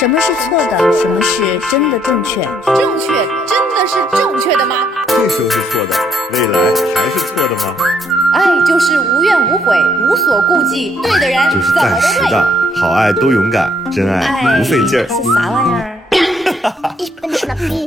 什么是错的？什么是真的正确？正确真的是正确的吗？这时候是错的，未来还是错的吗？爱就是无怨无悔，无所顾忌，对的人就是暂时。的，好爱都勇敢，真爱不费劲儿。是啥玩意儿？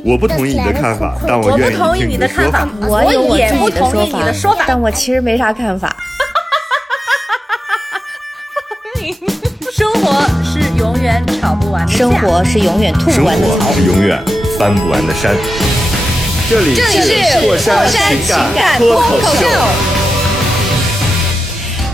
我不同意你的看法，但我不愿意同意听你的看法说法。，我有我也不自己的同意你的说法。但我其实没啥看法。生活是永远吵不完的架生活是永远吐生不完的槽活。是永远翻不完的山。这里是过山情感脱口秀。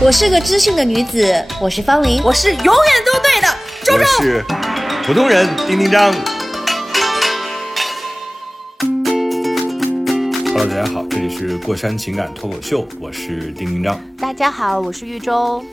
我是个知性的女子，我是方玲。我是永远都对的，周我周。是普通人丁丁张。Hello，大家好，这里是过山情感脱口秀，我是丁丁张。大家好，我是玉州。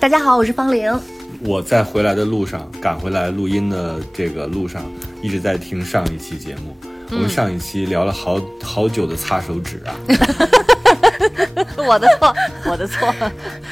大家好，我是方玲。我在回来的路上，赶回来录音的这个路上，一直在听上一期节目。我们上一期聊了好好久的擦手指啊，我的错，我的错。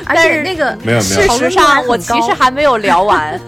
而但是且那个没有没有事实上，我其实还没有聊完。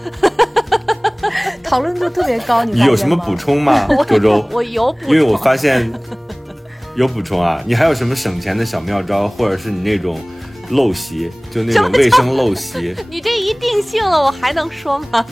讨论度特别高，你你有什么补？充吗，周周？我有补充，因为我发现有补充啊，你还有什么省钱的小妙招，或者是你那种陋习，就那种卫生陋习？你这一定性了，我还能说吗？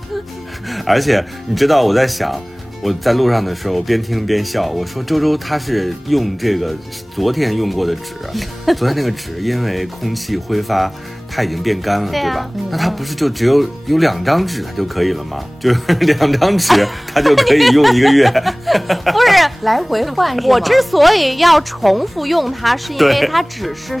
而且你知道我在想，我在路上的时候我边听边笑，我说周周他是用这个昨天用过的纸，昨天那个纸因为空气挥发。它已经变干了，对啊吧？那它不是就只有有两张纸它就可以了吗？就是两张纸，它就可以用一个月。不是，来回换？我之所以要重复用它，是因为它只是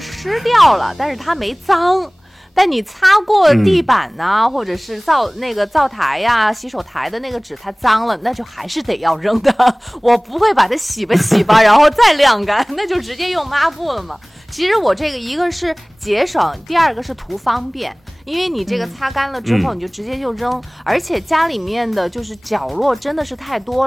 湿掉了，但是它没脏。但你擦过地板呐、或者是灶那个灶台呀、洗手台的那个纸，它脏了，那就还是得要扔的。我不会把它洗吧洗吧，然后再晾干，那就直接用抹布了嘛。其实我这个一个是节省，第二个是图方便。因为你这个擦干了之后，嗯你就直接就扔，而且家里面的就是角落真的是太多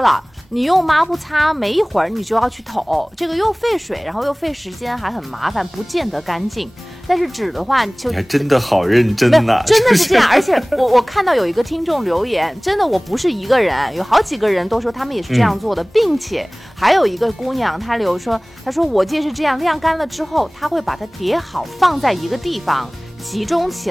了，你用抹布擦，没一会儿你就要去捅，这个又费水，然后又费时间，还很麻烦，不见得干净。但是纸的话，就你还真的好认真呐、真的是这样。而且我我看到有一个听众留言，真的我不是一个人，有好几个人都说他们也是这样做的，嗯并且还有一个姑娘她留说，她说我姐是这样晾干了之后，她会把它叠好放在一个地方集中起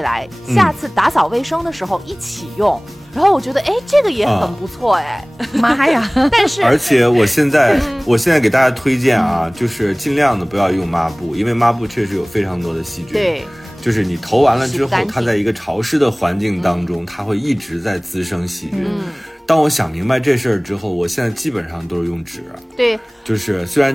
来，嗯下次打扫卫生的时候一起用。然后我觉得，哎，这个也啊很不错，哎。妈呀！但是而且我现在，嗯我现在给大家推荐啊，就是尽量的不要用抹布，因为抹布确实有非常多的细菌。，对，就是你投完了之后它在一个潮湿的环境当中，它会一直在滋生细菌。嗯，当我想明白这事儿之后，我现在基本上都是用纸。对，就是虽然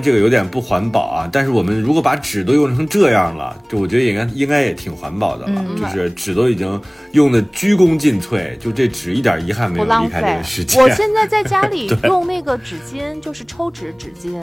这个有点不环保啊，但是我们如果把纸都用成这样了，就我觉得应该应该也挺环保的了。就是纸都已经用的鞠躬尽瘁，就这纸一点遗憾没有离开这费个世。界。我现在在家里 用那个纸巾，就是抽纸纸巾，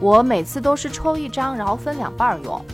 我每次都是抽一张，然后分两半儿用。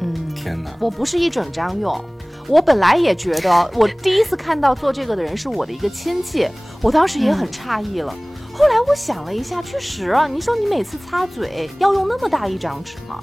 嗯，天哪！我不是一整张用。我本来也觉得，我第一次看到做这个的人是我的一个亲戚，我当时也很诧异了。后来我想了一下，确实啊，你说你每次擦嘴要用那么大一张纸吗？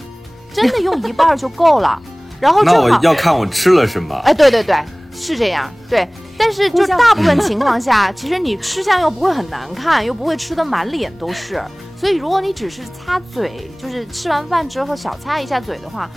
真的用一半儿就够了。然后正那我，要看我吃了什么。哎，对对对，是这样，对。但是就大部分情况下，其实你吃相又不会很难看，又不会吃的满脸都是。所以如果你只是擦嘴，就是吃完饭之后小擦一下嘴的话，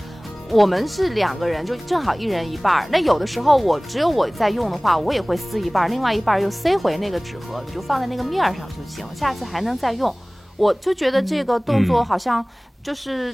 我们是两个人，就正好一人一半儿。那有的时候我只有我在用的话，我也会撕一半儿，另外一半儿又塞回那个纸盒，你就放在那个面儿上就行，下次还能再用。我就觉得这个动作好像就是、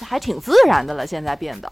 还挺自然的了，现在变得。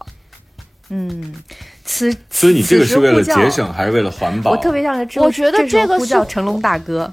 此所以你这个是为了节省还是为了环保？我特别想这，我觉得这个叫成龙大哥，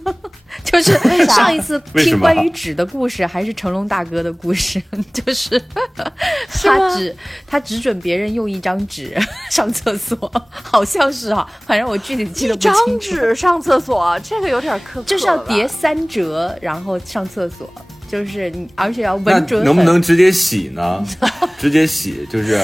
就是啥？上一次 听关于纸的故事，还是成龙大哥的故事，就是 他只他只准别人用一张纸上厕所，好像是哈，反正我具体记得不一张，纸上厕所，这个有点苛刻就是要叠三折，然后上厕所，就是你而且要那稳准能不能直接洗呢？直接洗就是，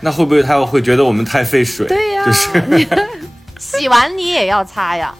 那会不会他会觉得我们太费水？对呀就是 洗完你也要擦呀，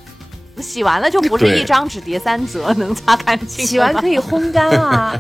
洗完了就不是一张纸叠三折能擦干净。洗完可以烘干啊，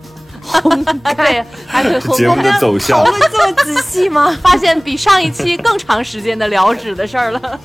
烘干对，还可以和节目的走向讨。论这么仔细吗？发现比上一期更长时间的聊纸的事儿了。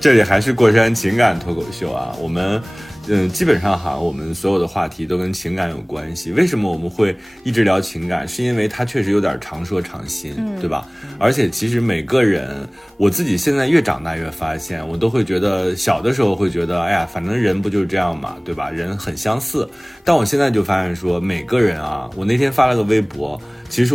这里还是过山情感脱口秀啊，我们。嗯，基本上哈，我们所有的话题都跟情感有关系。为什么我们会一直聊情感？是因为它确实有点常说常新，对吧？而且其实每个人，我自己现在越长大越发现，我都会觉得小的时候会觉得，哎呀，反正人不就是这样嘛，对吧？人很相似。但我现在就发现说，每个人啊，我那天发了个微博，其实是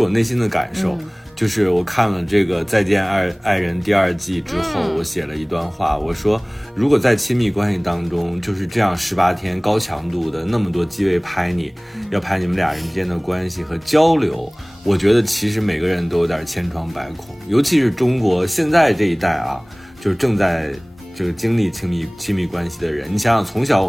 我内心的感受。就是我看了这个《再见爱爱人》第二季之后，我写了一段话，我说，如果在亲密关系当中就是这样十八天高强度的那么多机位拍你，要拍你们俩人之间的关系和交流，我觉得其实每个人都有点千疮百孔，尤其是中国现在这一代啊，就是正在就是经历亲密亲密关系的人，你想想，从小我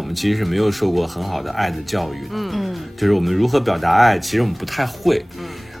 们其实是没有受过很好的爱的教育的，嗯。就是我们如何表达爱，其实我们不太会，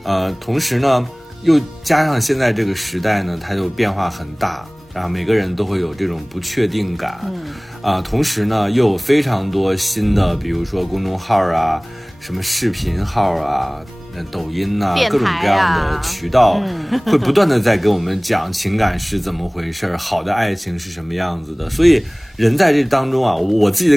呃，同时呢。又加上现在这个时代呢，它就变化很大，然后每个人都会有这种不确定感，啊，同时呢又有非常多新的，比如说公众号啊，什么视频号啊。那抖音呐、各种各样的渠道，会不断的在给我们讲情感是怎么回事儿，好的爱情是什么样子的。所以人在这当中啊，我我自己的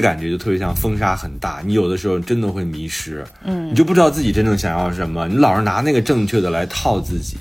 感觉就特别像风沙很大，你有的时候真的会迷失，嗯，你就不知道自己真正想要什么，你老是拿那个正确的来套自己。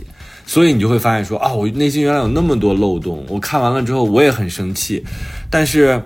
所以你就会发现说啊，我内心原来有那么多漏洞。我看完了之后，我也很生气，但是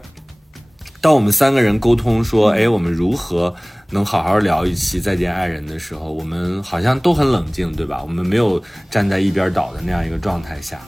当我们三个人沟通说，哎，我们如何能好好聊一期《再见爱人》的时候，我们好像都很冷静，对吧？我们没有站在一边倒的那样一个状态下。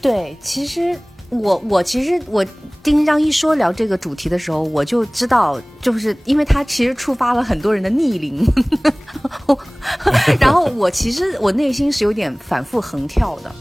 对，其实我我其实我丁丁章一说聊这个主题的时候，我就知道，就是因为他其实触发了很多人的逆鳞，然后我其实我内心是有点反复横跳的。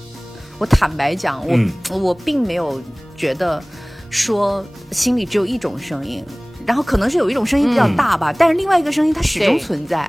我坦白讲，我、嗯我并没有觉得说心里只有一种声音，然后可能是有一种声音比较大吧，但是另外一个声音它始终存在。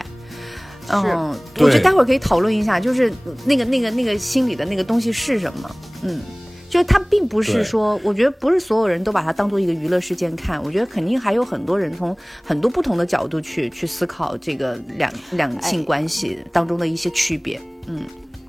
嗯，我觉得待会儿可以讨论一下，就是那个那个那个心里的那个东西是什么。嗯，就是它并不是说，我觉得不是所有人都把它当做一个娱乐事件看，我觉得肯定还有很多人从很多不同的角度去去思考这个两两性哎关系当中的一些区别。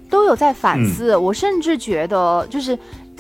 都有在反思。我甚至觉得，就是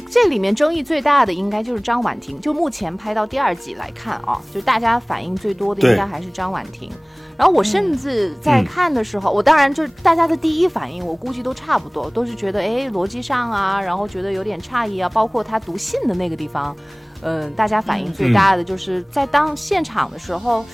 这里面争议最大的应该就是张婉婷。就目前拍到第二季来看啊，就大家反应最多的应该还是张婉婷。然后我甚至在看的时候，我当然就是大家的第一反应，我估计都差不多，都是觉得哎逻辑上啊，然后觉得有点诧异啊，包括他读信的那个地方，嗯、大家反应最大的就是在当现场的时候，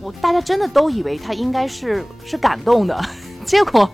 我大家真的都以为他应该是是感动的，结果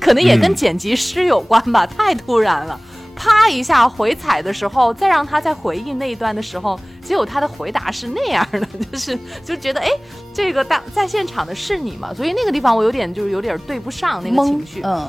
可能也跟嗯剪辑师有关吧，太突然了。啪一下回踩的时候，再让他再回忆那一段的时候，结果他的回答是那样的，就是就觉得哎，这个当在现场的是你吗？所以那个地方我有点就是有点对不上那个情绪。嗯，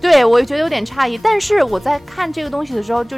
对我觉得有点诧异。但是我在看这个东西的时候就，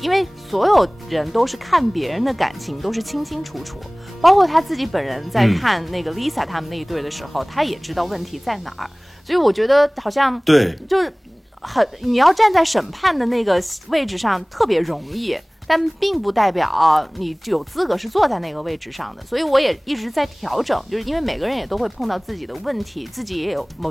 因为所有人都是看别人的感情都是清清楚楚，包括他自己本人在嗯看那个 Lisa 他们那一对的时候，他也知道问题在哪儿。所以我觉得好像对，就是很你要站在审判的那个位置上特别容易。但并不代表你有资格是坐在那个位置上的，所以我也一直在调整，就是因为每个人也都会碰到自己的问题，自己也有某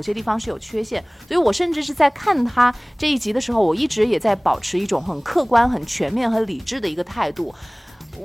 些地方是有缺陷，所以我甚至是在看他这一集的时候，我一直也在保持一种很客观、很全面、很理智的一个态度。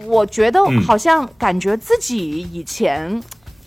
我觉得嗯好像感觉自己以前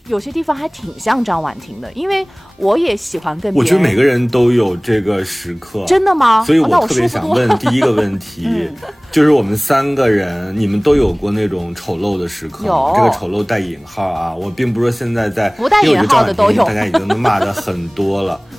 有些地方还挺像张婉婷的，因为我也喜欢跟。我觉得每个人都有这个时刻，真的吗？所以我特别想。问第一个问题，就是我们三个人，你们都有过那种丑陋的时刻这个丑陋带引号啊，我并不是说现在在不带引号的都有大家已经骂的很多了。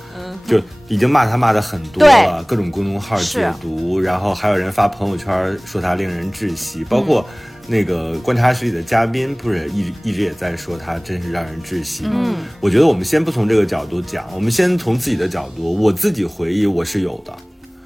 就已经骂他骂的很多了，各种公众号解读，然后还有人发朋友圈说他令人窒息，包括那个观察室里的嘉宾，不是一直一直也在说他真是让人窒息。嗯，我觉得我们先不从这个角度讲，我们先从自己的角度，我自己回忆我是有的。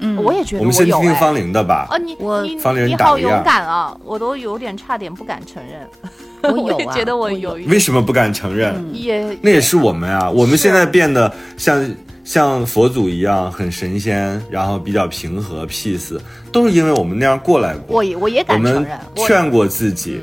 嗯我也觉得我们先听听方玲的吧。啊，你我方玲你好勇打个样敢啊！我都有点差点不敢承认。我有啊 也觉得我我有为什么不敢承认？也那也是我们啊，我们现在变得像像佛祖一样很神仙，然后比较平和 peace，都是因为我们那样过来过。我也我也敢承认，我劝过自己，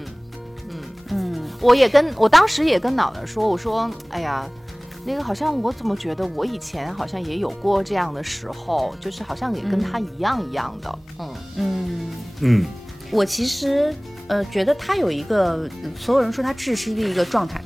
嗯嗯。我也跟我当时也跟脑袋说，我说，哎呀，那个好像我怎么觉得我以前好像也有过这样的时候，就是好像也跟他一样一样的，嗯。嗯，嗯，我其实呃觉得他有一个，所有人说他窒息的一个状态，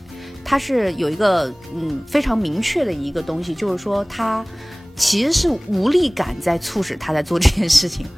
他是有一个嗯非常明确的一个东西，就是说他其实是无力感在促使他在做这件事情。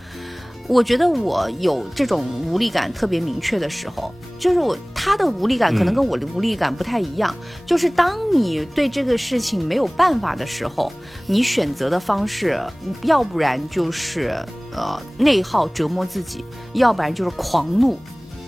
我觉得我有这种无力感特别明确的时候，就是我他的无力感可能跟我的无力感不太一样。就是当你对这个事情没有办法的时候，你选择的方式，要不然就是呃内耗折磨自己，要不然就是狂怒，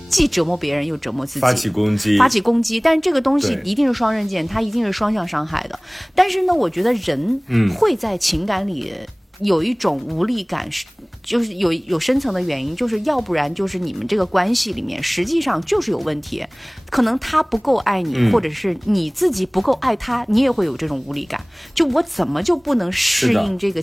既折磨别人又折磨自己，发起攻击，发起攻击。但是这个东西一定是双刃剑，它一定是双向伤害的。但是呢，我觉得人嗯会在情感里有一种无力感，是就是有有深层的原因，就是要不然就是你们这个关系里面实际上就是有问题，可能他不够爱你，嗯或者是你自己不够爱他，你也会有这种无力感。就我怎么就不能适应这个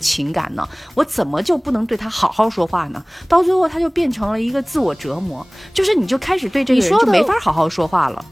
情感呢？我怎么就不能对他好好说话呢？到最后，他就变成了一个自我折磨，就是你就开始对这个人就你说的没法好好说话了。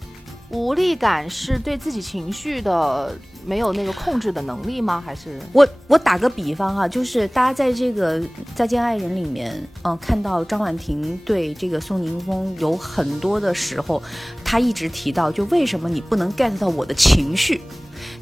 无力感是对自己情绪的没有那个控制的能力吗？还是我我打个比方哈、就是大家在这个《再见爱人》里面，嗯、看到张婉婷对这个宋宁峰有很多的时候，她一直提到，就为什么你不能 get 到我的情绪？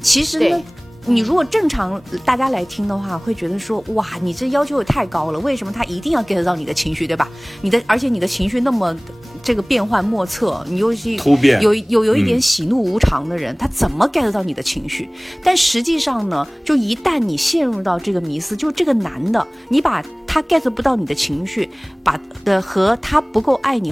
其实呢对。你如果正常大家来听的话，会觉得说哇，你这要求也太高了，为什么他一定要 get 到你的情绪，对吧？你的而且你的情绪那么这个变幻莫测，你又是突变有有有一点嗯喜怒无常的人，他怎么 get 到你的情绪？但实际上呢，就一旦你陷入到这个迷思，就这个男的，你把他 get 不到你的情绪，把的和他不够爱你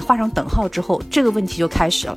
画上等号之后，这个问题就开始了。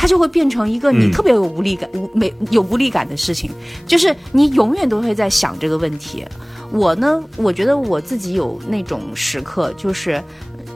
它就会变成一个你嗯特别有无力感、无没有无力感的事情，就是你永远都会在想这个问题。我呢，我觉得我自己有那种时刻，就是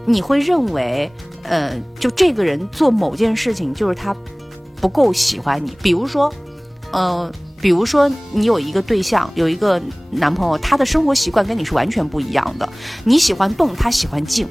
你会认为，呃，就这个人做某件事情，就是他不够喜欢你。比如说，呃，比如说你有一个对象，有一个男朋友，他的生活习惯跟你是完全不一样的。你喜欢动，他喜欢静。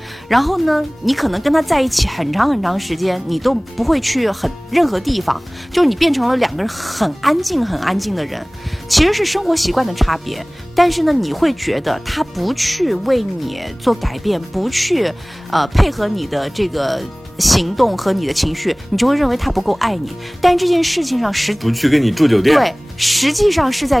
然后呢，你可能跟他在一起很长很长时间，你都不会去很任何地方，就是你变成了两个人很安静、很安静的人。其实是生活习惯的差别，但是呢，你会觉得他不去为你做改变，不去呃配合你的这个行动和你的情绪，你就会认为他不够爱你。但这件事情上实不去跟你住酒店，对，实际上是在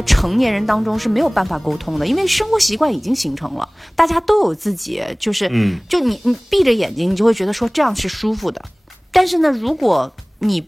成年人当中是没有办法沟通的，因为生活习惯已经形成了，大家都有自己，就是，嗯就你你闭着眼睛，你就会觉得说这样是舒服的。但是呢，如果你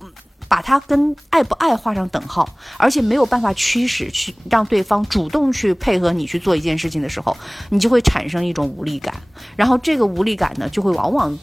嗯把它跟爱不爱画上等号，而且没有办法驱使去让对方主动去配合你去做一件事情的时候，你就会产生一种无力感，然后这个无力感呢，就会往往。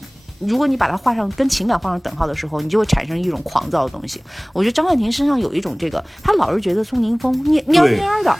如果你把它画上跟情感画上等号的时候，你就会产生一种狂躁的东西。我觉得张婉婷身上有一种这个，她老是觉得宋宁峰蔫蔫对蔫的，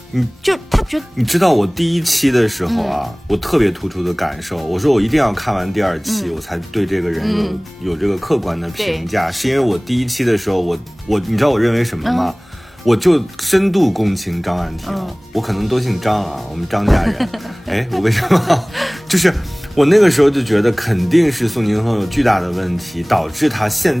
你，就她觉得你知道我第一期的时候啊，嗯我特别突出的感受，我说我一定要看完第二期，嗯我才对这个人有、嗯有这个客观的评价，是因为我第一期的时候，我我你知道我认为什么吗？我就深度共情张婉婷，嗯我可能都姓张啊，我们张家人。哎，我为什么？就是我那个时候就觉得肯定是宋宁峰有巨大的问题，导致他现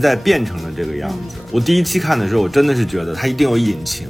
在变成了这个样子。我第一期看的时候，我真的是觉得他一定有隐情。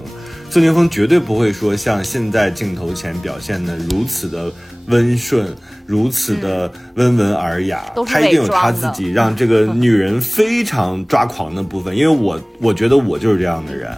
宋宁峰绝对不会说像现在镜头前表现的如此的温顺，如此的温文尔雅，他一定有他自己让这个女人非常抓狂的部分。因为我我觉得我就是这样的人，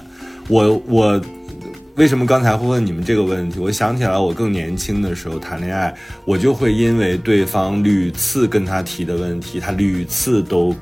我我为什么刚才会问你们这个问题？我想起来，我更年轻的时候谈恋爱，我就会因为对方屡次跟他提的问题，他屡次都，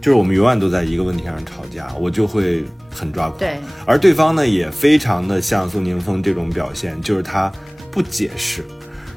就是我们永远都在一个问题上吵架，我就会很抓狂。对，而对方呢也非常的像宋宁峰这种表现，就是他不解释，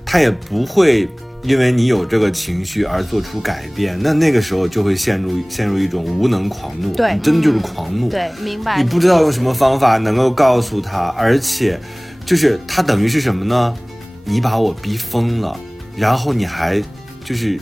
他也不会因为你有这个情绪而做出改变，那那个时候就会陷入陷入一种无能狂怒，对你真的就是狂怒，对明白？你不知道用什么方法能够告诉他，而且，就是他等于是什么呢？你把我逼疯了，然后你还就是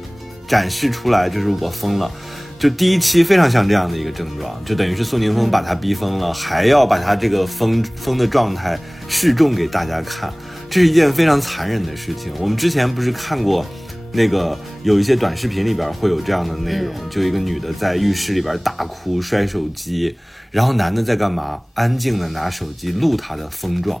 展示出来，就是我疯了。就第一期非常像这样的一个症状，就等于是宋宁峰把他逼疯了，还要把他这个疯疯的状态示众给大家看，这是一件非常残忍的事情。我们之前不是看过，那个有一些短视频里边会有这样的内容，就一个女的在浴室里边大哭摔手机，然后男的在干嘛？安静的拿手机录她的疯状。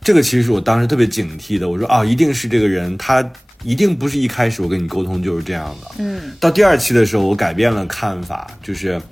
这个其实是我当时特别警惕的，我说啊，一定是这个人，他一定不是一开始我跟你沟通就是这样的。嗯，到第二期的时候，我改变了看法，就是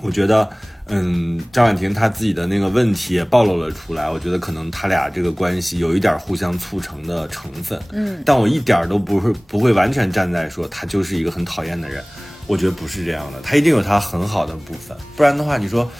我觉得。嗯，张婉婷她自己的那个问题也暴露了出来，我觉得可能他俩这个关系有一点互相促成的成分。嗯，但我一点都不是不会完全站在说他就是一个很讨厌的人，我觉得不是这样的，他一定有他很好的部分，不然的话，你说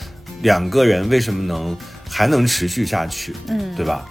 两个人为什么能还能持续下去？嗯，对吧？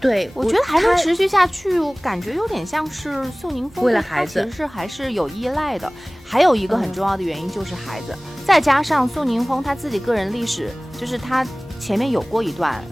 对，我觉得还能持续下去，感觉有点像是宋宁峰为了孩子，其实是还是有依赖的。还有一个很重要的原因就是孩子，再加上宋宁峰他自己个人历史，就是他前面有过一段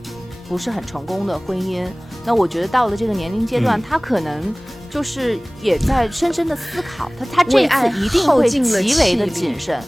不是很成功的婚姻。那我觉得到了这个年龄阶段，他可能就是也在深深的思考，他他这次一定会极为的谨慎。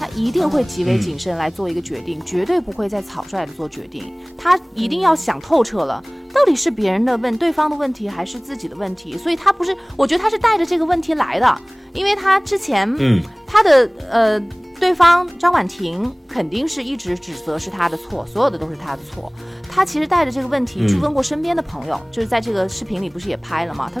他一定会极为谨慎来做一个决定，绝对不会再草率的做决定。他一定要想透彻了，到底是别人的问对方的问题，还是自己的问题？所以他不是，我觉得他是带着这个问题来的，因为他之前，嗯，他的呃，对方张婉婷肯定是一直指责是他的错，所有的都是他的错。他其实带着这个问题去问过身边的朋友，就是在这个视频里不是也拍了吗？他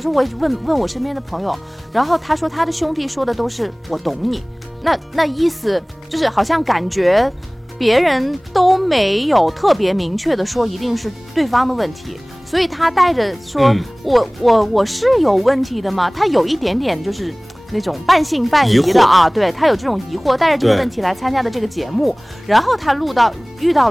说我问问我身边的朋友，然后他说他的兄弟说的都是我懂你。那那意思就是好像感觉别人都没有特别明确的说一定是对方的问题，所以他带着说我我我是有问题的吗？他有一点点就是那种半信半疑的啊，对他有这种疑惑，带着这个问题来参加的这个节目，然后他录到遇到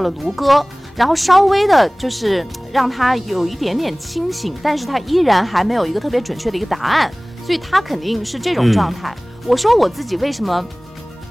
了卢哥，然后稍微的就是让他有一点点清醒，但是他依然还没有一个特别准确的一个答案，所以他肯定是这种状态。我说我自己为什么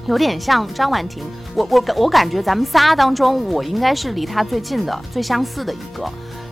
有点像张婉婷？我我我感觉咱们仨当中，我应该是离她最近的、最相似的一个，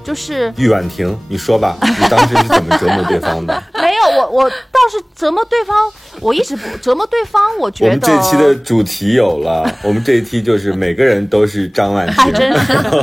就是玉婉婷。你说吧，你当时是怎么折磨对方的？没有，我我倒是折磨对方，我一直不折磨对方。我觉得我们这期的主题有了，我们这一期就是每个人都是张婉婷。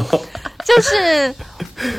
就是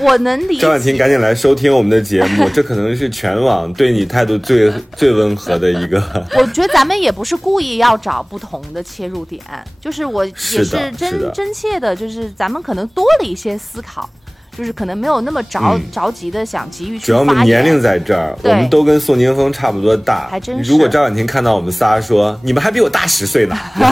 我能理解张婉婷，赶紧来收听我们的节目，这可能是全网对你态度最最温和的一个。我觉得咱们也不是故意要找不同的切入点，就是我也是真真切的，就是咱们可能多了一些思考。就是可能没有那么着着急的想急于去。主要我们年龄在这儿，我们都跟宋宁峰差不多大。还真是。如果张婉婷看到我们仨说你们还比我大十岁呢，然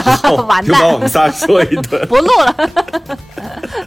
后就把我们仨说一顿。不录了。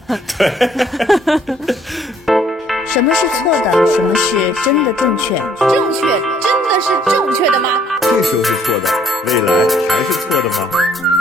对。什么是错的？什么是真的正确？正确真的是正确的吗？这时候是错的，未来还是错的吗？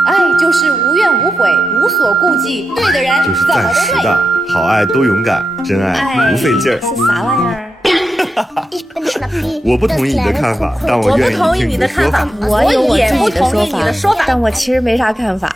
爱就是无怨无悔，无所顾忌，对的人就是暂时的，好爱多勇敢，真爱不费劲儿。是啥玩意儿？我不同意你的看法，但我愿意听你的说法。我不同意你的说法，但我其实没啥看法。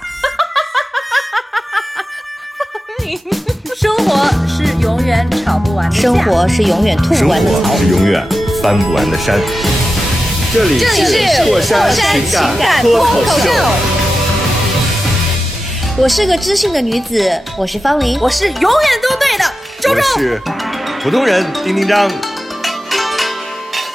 生活是永远吵不完的架生活是永远吐不完的槽，是永远翻不完的山。这里是过山情感脱口秀。我是个知性的女子，我是方玲，我是永远都对的周周，我是普通人丁丁张。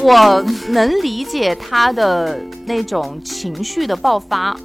我能理解他的那种情绪的爆发，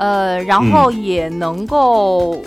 呃，然后也能够，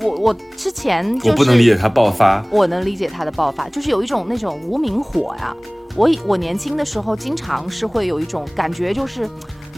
我我之前我不能理解他爆发，我能理解他的爆发，就是有一种那种无名火呀。我我年轻的时候经常是会有一种感觉，就是。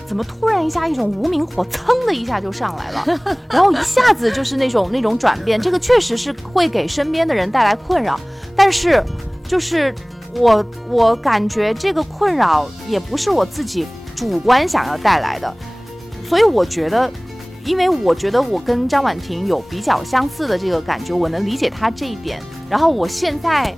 怎么突然一下一种无名火蹭的一下就上来了，然后一下子就是那种那种转变，这个确实是会给身边的人带来困扰。但是，就是我我感觉这个困扰也不是我自己主观想要带来的，所以我觉得，因为我觉得我跟张婉婷有比较相似的这个感觉，我能理解她这一点。然后我现在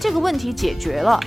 这个问题解决了。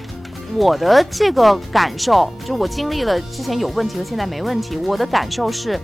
我的这个感受，就我经历了之前有问题和现在没问题。我的感受是，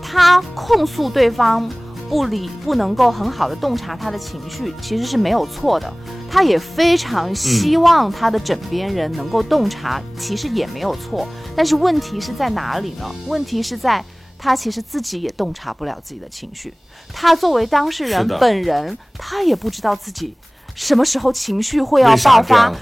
他控诉对方不理不能够很好的洞察他的情绪，其实是没有错的。他也非常希望他的枕边人能够洞察，其实也没有错。但是问题是在哪里呢？问题是在他其实自己也洞察不了自己的情绪。他作为当事人本人，他也不知道自己。什么时候情绪会要爆发？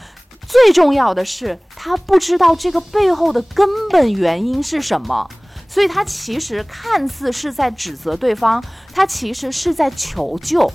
最重要的是，他不知道这个背后的根本原因是什么，所以他其实看似是在指责对方，他其实是在求救。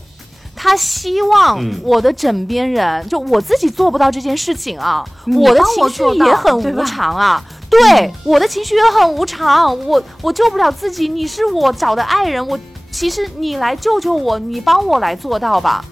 他希望嗯我的枕边人，就我自己做不到这件事情啊，你我的情绪也很无常啊。对，我的情绪也很无常，我我救不了自己，你是我找的爱人，我其实你来救救我，你帮我来做到吧。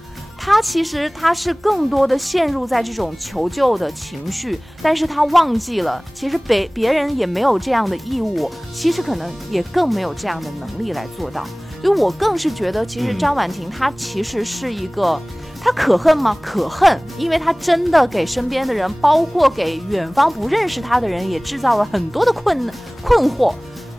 他其实他是更多的陷入在这种求救的情绪，但是他忘记了，其实别别人也没有这样的义务，其实可能也更没有这样的能力来做到。所以我更是觉得，其实嗯张婉婷她其实是一个，她可恨吗？可恨，因为她真的给身边的人，包括给远方不认识她的人，也制造了很多的困困惑。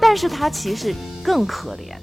但是她其实更可怜，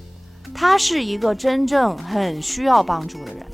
她是一个真正很需要帮助的人。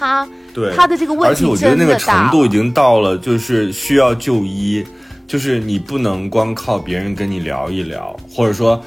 她对，他的这个问题而且题我觉得那个程度已。经到了，就是需要就医，就是你不能光靠别人跟你聊一聊，或者说。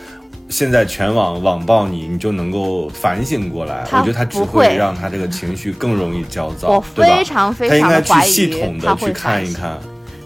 现在全网网暴你，你就能够反省过来。他我觉得他只不会让他这个情绪更容易焦躁，我非常非他应常的怀该去系统的去看一看。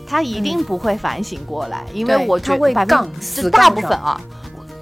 他一定不会反省过来，因为我觉他会得百分杠就死大部分啊，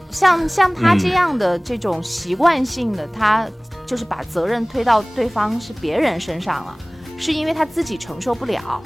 像像他嗯这样的这种习惯性的，他就是把责任推到对方是别人身上了，是因为他自己承受不了，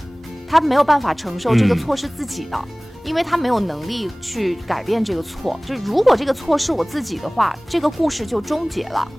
他没有办法承受这个嗯错是自己的。因为他没有能力去改变这个错，就如果这个错是我自己的话，这个故事就终结了，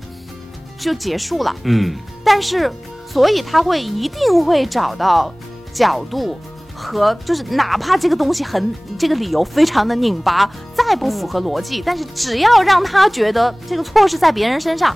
就结束了。嗯，但是，所以他会一定会找到角度和，就是哪怕这个东西很，这个理由非常的拧巴，再不符合逻辑，但是只要让他觉得这个错是在别人身上，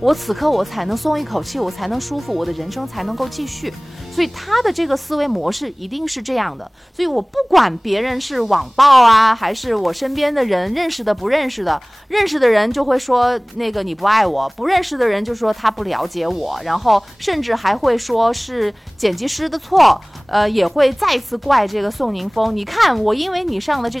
我此刻我才能松一口气，我才能舒服，我的人生才能够继续。所以他的这个思维模式一定是这样的。所以我不管别人是网暴啊，还是我身边的人认识的不认识的，认识的人就会说那个你不爱我，不认识的人就说他不了解我，然后甚至还会说是剪辑师的错，呃，也会再次怪这个宋宁峰。你看我因为你上了这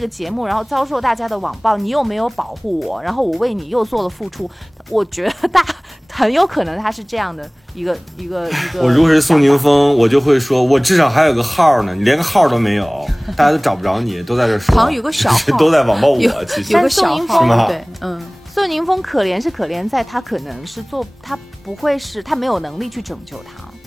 个节目，然后遭受大家的网暴，你又没有保护我，然后我为你又做了付出，我觉得大很有可能他是这样的一个一个一个。我如果是宋宁峰，我就会说，我至少还有个号呢，你连个号都没有，大家都找不着你，都在这说，好像有个小号。都在网暴有我。其实。有个宋小号。宁峰是吗？对，嗯，宋宁峰可怜是可怜在他可能是做他不会是他没有能力去拯救他，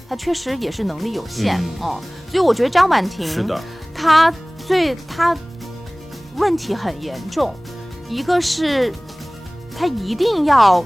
他确实也是能力有限、嗯。哦，所以我觉得张婉婷是的，他最他问题很严重，一个是他一定要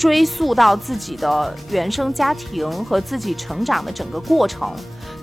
追溯到自己的原生家庭和自己成长的整个过程，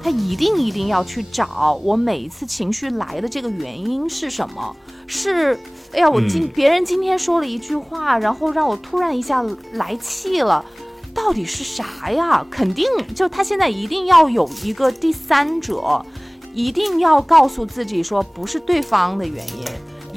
他一定一定要去找我每一次情绪来的这个原因是什么？是，哎呀，我今、嗯别人今天说了一句话，然后让我突然一下来气了。到底是啥呀？肯定就他现在一定要有一个第三者，一定要告诉自己说不是对方的原因，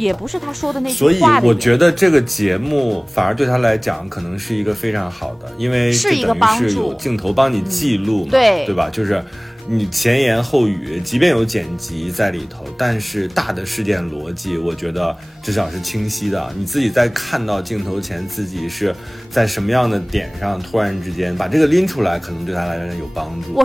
也不是他说的那所以。我觉得这个节目反而对他来讲可能是一个非常好的，因为是一个帮助有镜头帮你记录嘛，对对吧？就是你前言后语，即便有剪辑在里头，但是大的事件逻辑，我觉得至少是清晰的。你自己在看到镜头前，自己是在什么样的点上，突然之间把这个拎出来，可能对他来讲有帮助。我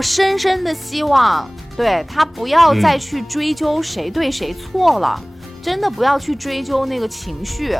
深深的希望，对他不要嗯再去追究谁对谁错了，真的不要去追究那个情绪，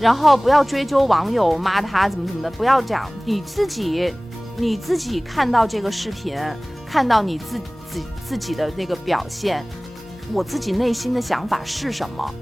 然后不要追究网友骂他怎么怎么的，不要这样。你自己，你自己看到这个视频，看到你自己自己的那个表现，我自己内心的想法是什么？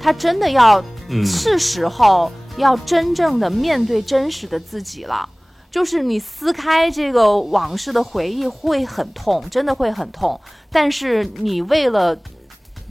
他真的要嗯，是时候要真正的面对真实的自己了。就是你撕开这个往事的回忆会很痛，真的会很痛。但是你为了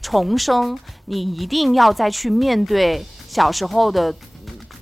重生，你一定要再去面对小时候的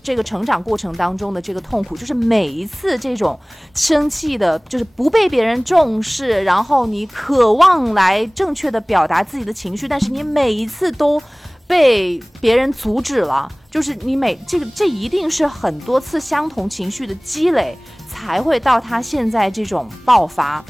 这个成长过程当中的这个痛苦，就是每一次这种生气的，就是不被别人重视，然后你渴望来正确的表达自己的情绪，但是你每一次都被别人阻止了，就是你每这个这一定是很多次相同情绪的积累，才会到他现在这种爆发。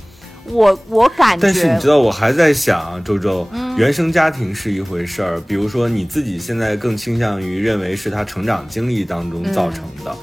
我我感觉，但是你知道，我还在想啊，周周，嗯。原生家庭是一回事儿，比如说你自己现在更倾向于认为是他成长经历当中造成的，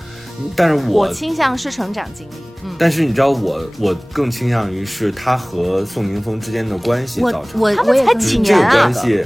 但是我我倾向是成长经历，嗯，但是你知道我我更倾向于是他和宋宁峰之间的关系造成的。我他们才我也更几这个关系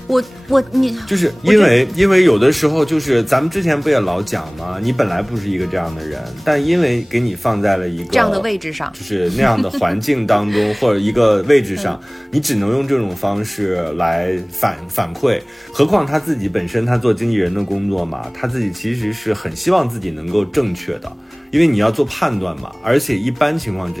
我我你就是因为因为有的时候就是咱们之前不也老讲吗？你本来不是一个这样的人，但因为给你放在了一个这样的位置上，就是那样的环境当中 或者一个位置上，你只能用这种方式来反反馈。何况他自己本身他做经纪人的工作嘛，他自己其实是很希望自己能够正确的。因为你要做判断嘛，而且一般情况之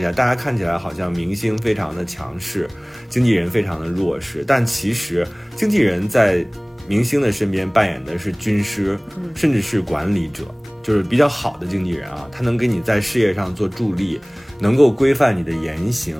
下，大家看起来好像明星非常的强势，经纪人非常的弱势，但其实经纪人在明星的身边扮演的是军师，甚至是管理者，就是比较好的经纪人啊，他能给你在事业上做助力，能够规范你的言行，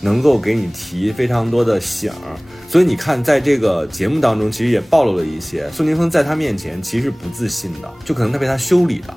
能够给你提非常多的醒儿。所以你看，在这个节目当中，其实也暴露了一些宋宁峰在他面前其实不自信的，就可能他被他修理的。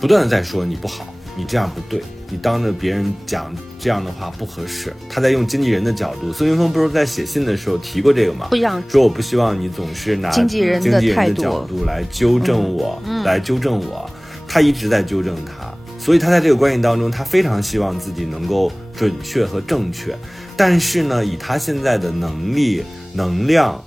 不断的在说你不好，你这样不对，你当着别人讲这样的话不合适。他在用经纪人的角度，孙云峰不是在写信的时候提过这个吗？说我不希望你总是拿经纪人的经纪人的角度来纠正我，来纠正我。他一直在纠正他，所以他在这个关系当中，他非常希望自己能够准确和正确。但是呢，以他现在的能力、能量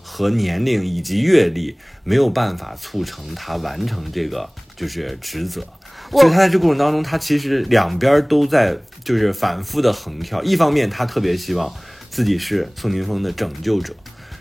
和年龄以及阅历，没有办法促成他完成这个就是职责。我所以他在这个过程当中，他其实两边都在就是反复的横跳。一方面，他特别希望自己是宋宁峰的拯救者，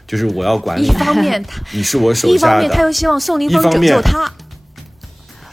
就是我要管一，方面他你是我手下一方。面他又希望宋宁峰拯救他，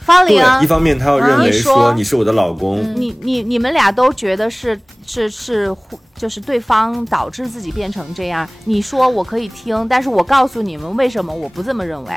方玲，，一方面他要认为说。说你是我的老公，你你你们俩都觉得是是是就是对方导致自己变成这样，你说我可以听，但是我告诉你们为什么我不这么认为。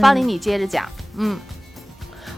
方玲，你接着讲，嗯，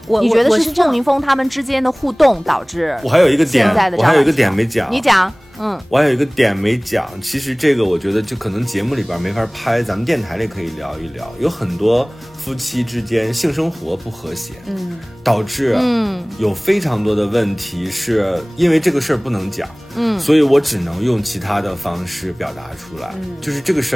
我你觉得是我是这样宋宁峰他们之间的互动导致？我还有一个点我还有一个点没讲，你讲，嗯，我还有一个点没讲，其实这个我觉得就可能节目里边没法拍，咱们电台里可以聊一聊。有很多夫妻之间性生活不和谐，嗯导致嗯有非常多的问题，是因为这个事儿不能讲，嗯所以我只能用其他的方式表达出来。嗯就是这个事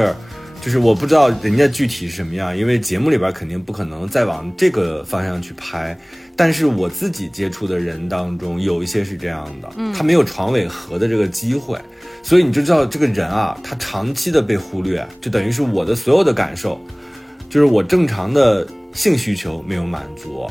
儿，就是我不知道人家具体是什么样，因为节目里边肯定不可能再往这个方向去拍。但是我自己接触的人当中，有一些是这样的，他没有床尾和的这个机会，所以你就知道这个人啊，他长期的被忽略，就等于是我的所有的感受，就是我正常的性需求没有满足，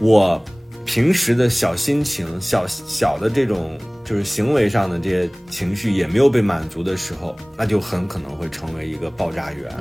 我平时的小心情、小小的这种就是行为上的这些情绪也没有被满足的时候，那就很可能会成为一个爆炸源，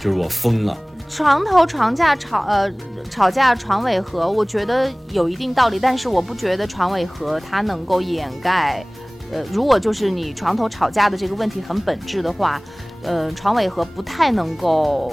就是我疯了。床头床架吵呃吵架床尾和，我觉得有一定道理，但是我不觉得床尾和它能够掩盖。呃，如果就是你床头吵架的这个问题很本质的话，呃，床尾和不太能够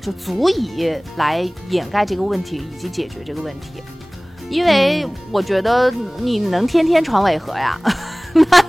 就足以来掩盖这个问题以及解决这个问题，因为我觉得你能天天床尾和呀，那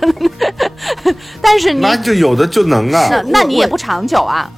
但是你那就有的就能那啊，那你也不长久啊。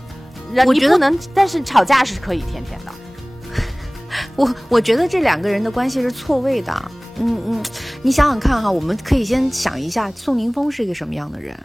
我觉得能，但是吵架是可以天天的。我我觉得这两个人的关系是错位的。嗯嗯，你想想看哈，我们可以先想一下宋宁峰是一个什么样的人。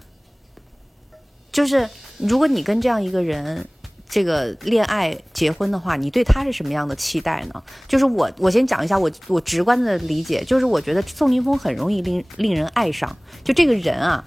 就是如果你跟这样一个人这个恋爱结婚的话，你对他是什么样的期待呢？就是我我先讲一下我我直观的理解，就是我觉得宋宁峰很容易令令人爱上，就这个人啊，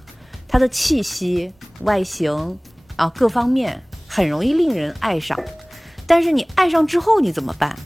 他的气息、外形啊各方面很容易令人爱上，但是你爱上之后你怎么办？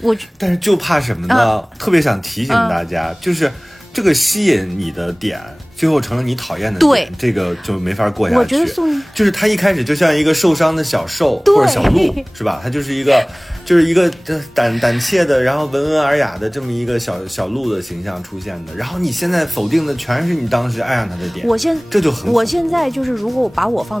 我但是就怕什么呢？特别想提醒大家，就是这个吸引你的点，最后成了你讨厌的对，这个就没法过下去。我觉得宋就是他一开始就像一个受伤的小兽对或者小鹿，是吧？他就是一个，就是一个这胆胆怯的，然后文文尔雅的这么一个小小鹿的形象出现的。然后你现在否定的全是你当时爱上他的点，我现这就很我现在就是，如果我把我放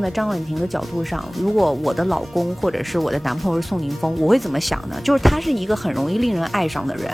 在张婉婷的角度上，如果我的老公或者是我的男朋友是宋宁峰，我会怎么想呢？就是他是一个很容易令人爱上的人，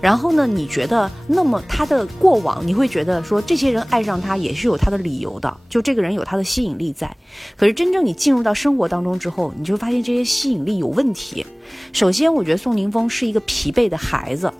然后呢，你觉得那么他的过往，你会觉得说这些人爱上他也是有他的理由的，就这个人有他的吸引力在。可是真正你进入到生活当中之后，你就发现这些吸引力有问题。首先，我觉得宋宁峰是一个疲惫的孩子，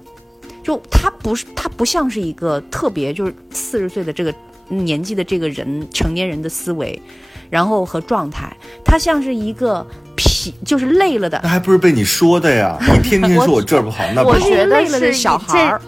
就他不是他不像是一个特别就是四十岁的这个年纪的这个人成年人的思维，然后和状态，他像是一个疲，就是累了的那，还不是被你说的呀？你天天 说我这儿不好，那不是觉得累了的是小孩儿。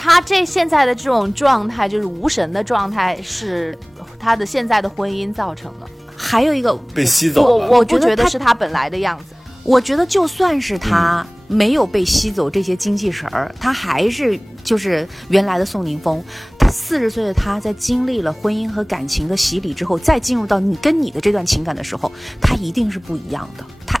他这现在的这种状态，就是无神的状态，是他的现在的婚姻造成的。还有一个，被吸走了。我不觉得是他本来的样子。我觉得就算是他没有被吸走这些精气神儿，他还是就是原来的宋宁峰。他四十岁的他在经历了婚姻和感情的洗礼之后，再进入到你跟你的这段情感的时候，他一定是不一样的，他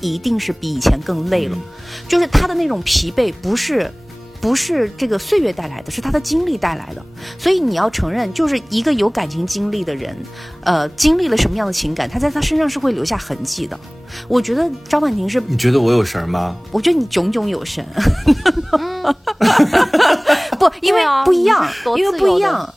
一定是比以前更累了，就是他的那种疲惫不是。不是这个岁月带来的，是他的经历带来的。所以你要承认，就是一个有感情经历的人，呃，经历了什么样的情感，他在他身上是会留下痕迹的。我觉得张婉婷是你觉得我有神吗？我觉得你炯炯有神，不，因为不一样，多因为不一样。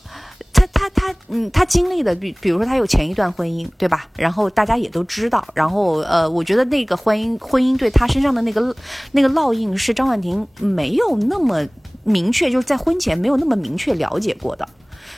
他他，嗯，他经历的，比比如说他有前一段婚姻，对吧？然后大家也都知道，然后呃，我觉得那个婚姻婚姻对他身上的那个那个烙印是张婉婷没有那么明确，就是在婚前没有那么明确了解过的。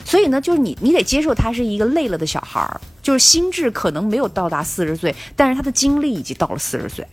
所以呢，就是你你得接受他是一个累了的小孩儿，就是心智可能没有到达四十岁，但是他的经历已经到了四十岁。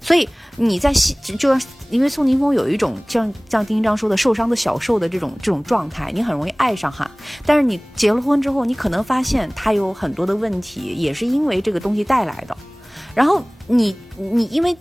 所以你在戏，就因为宋宁峰有一种像像丁一章说的受伤的小受的这种这种状态，你很容易爱上哈。但是你结了婚之后，你可能发现他有很多的问题，也是因为这个东西带来的。然后你你因为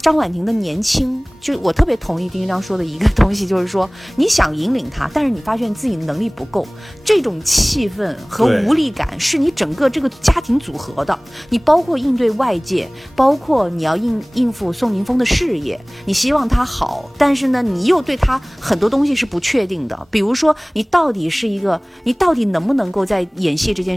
张婉婷的年轻，就我特别同意丁一章说的一个东西，就是说 你想引领他，但是你发现自己能力不够，这种气氛和无力感是你整个这个家庭组合的。你包括应对外界，包括你要应应付宋宁峰的事业，你希望他好，但是呢，你又对他很多东西是不确定的。比如说，你到底是一个，你到底能不能够在演戏这件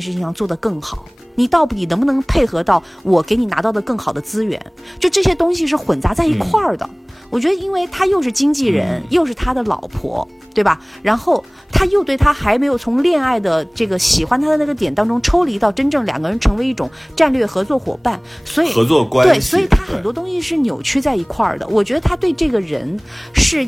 事情上做得更好？你到底能不能配合到我给你拿到的更好的资源？就这些东西是混杂在一块儿的。我觉得，因为他又是经纪人，又是他的老婆，对吧？然后他又对他还没有从恋爱的这个喜欢他的那个点当中抽离到真正两个人成为一种战略合作伙伴，所以合作关系对，所以他很多东西是扭曲在一块儿的。我觉得他对这个人是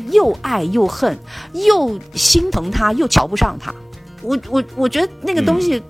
又爱又恨，又心疼他，又瞧不上他。我我我觉得那个东西。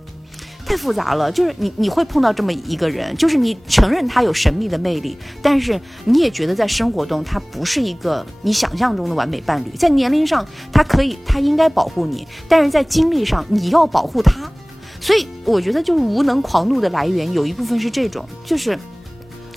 太复杂了，就是你你会碰到这么一个人，就是你承认他有神秘的魅力，但是你也觉得在生活中他不是一个你想象中的完美伴侣，在年龄上他可以他应该保护你，但是在经历上你要保护他，所以我觉得就是无能狂怒的来源有一部分是这种，就是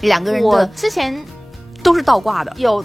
两个人我的之前都是倒挂的，有，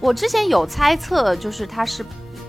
我之前有猜测，就是他是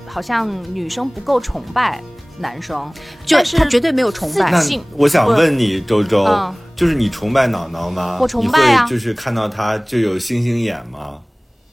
好像女生不够崇拜男生，就是他绝对没有崇拜那自。信我想问你，周周，嗯就是你崇拜脑脑吗？我崇拜啊就是看到他就有星星眼吗？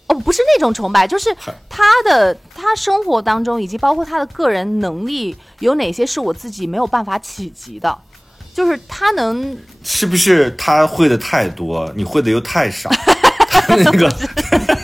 哦，不是那种崇拜，就是他的他生活当中以及包括他的个人能力有哪些是我自己没有办法企及的，就是他能是不是他会的太多，你会的又太少？他那个，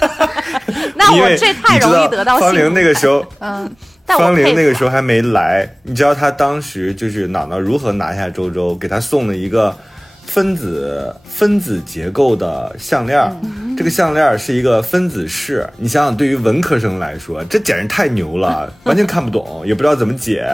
那我这太容易得到方玲那个时候，嗯，但方玲那个时候还没来，你知道他当时就是脑脑如何拿下周周，给他送了一个分子分子结构的项链儿。这个项链儿是一个分子式，你想想，对于文科生来说，这简直太牛了，完全看不懂，也不知道怎么解。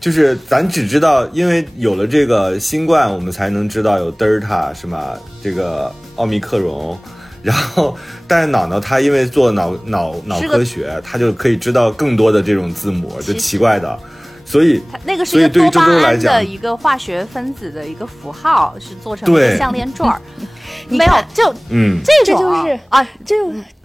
就是咱只知道，因为有了这个新冠，我们才能知道有德尔塔什么？这个奥密克戎。然后，但是脑脑他因为做脑脑脑科学，他就可以知道更多的这种字母，就奇怪的，所以他那个是一个多巴胺的一个化学分子的一个符号，是做成一个项链坠儿，没有你看就嗯，这就是啊，就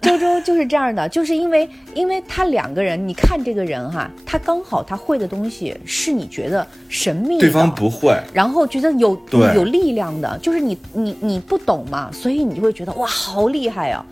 周周就是这样的，就是因为因为他两个人，你看这个人哈，他刚好他会的东西是你觉得神秘的，对方不会，然后觉得有有力量的，就是你你你不懂嘛，所以你就会觉得哇好厉害啊！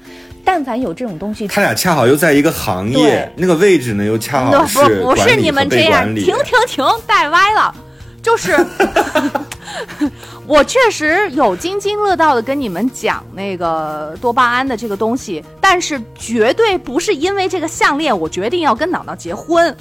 但凡有这种东西，他俩恰好又在一个行业，那个位置呢又恰好不是不是管理和你们这样，停停停，带歪了，就是 我确实有津津乐道的跟你们讲那个多巴胺的这个东西，但是绝对不是因为这个项链我决定要跟脑脑结婚。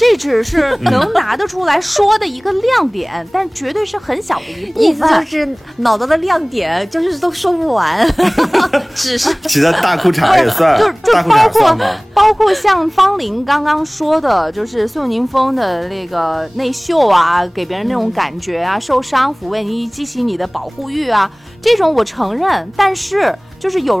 这只是能拿得出来说的一个亮点，但绝对是很小的一部意思就。是脑袋的亮点就是都说不完，只是 其他大裤衩也算，就就包括？包括像方玲刚刚说的，就是宋宁峰的那个内秀啊，给别人那种感觉啊，受伤抚慰你，激起你的保护欲啊，这种我承认。但是就是有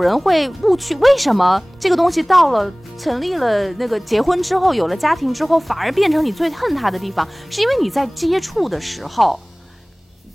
人会误区，为什么这个东西到了成立了那个结婚之后，有了家庭之后，反而变成你最恨他的地方？是因为你在接触的时候，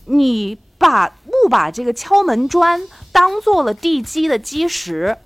你把误把这个敲门砖当做了地基的基石。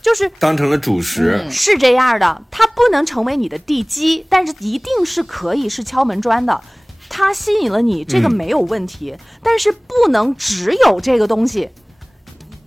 就是当成了主食，是这样的，它不能成为你的地基，但是一定是可以是敲门砖的。它吸引了你，这个嗯没有问题，但是不能只有这个东西。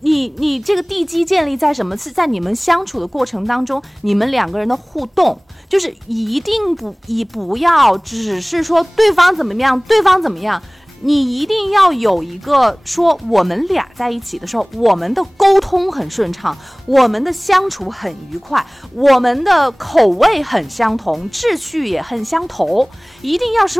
你你这个地基建立在什么？是在你们相处的过程当中，你们两个人的互动，就是一定不以不要只是说对方怎么样，对方怎么样，你一定要有一个说我们俩在一起的时候，我们的沟通很顺畅，我们的相处很愉快，我们的口味很相同，志趣也很相投，一定要是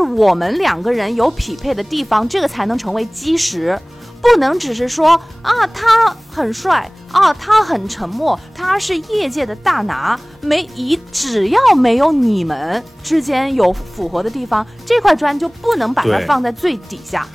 我们两个人有匹配的地方，这个才能成为基石。不能只是说啊，他很帅啊，他很沉默，他是业界的大拿，没一只要没有你们之间有符合的地方，这块砖就不能把它放在最底下，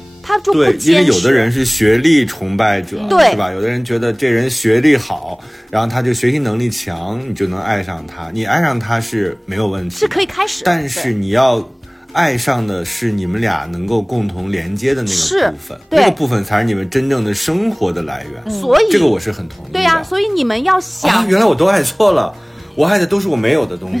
他就不对，因为。有的人是学历崇拜者，对是吧？有的人觉得这人学历好，然后他就学习能力强，你就能爱上他。你爱上他是没有问题，是可以开始的，但是你要爱上的是你们俩能够共同连接的那个部分，那个部分才是你们真正的生活的来源。所以这个我是很同意的。对呀、所以你们要想啊，原来我都爱错了，我爱的都是我没有的东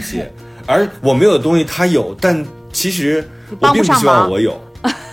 西，而我没有的东西他有，但其实我并不希望我有。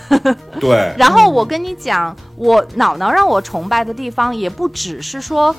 对，然后我跟你讲，我脑脑让我崇拜的地方，也不只是说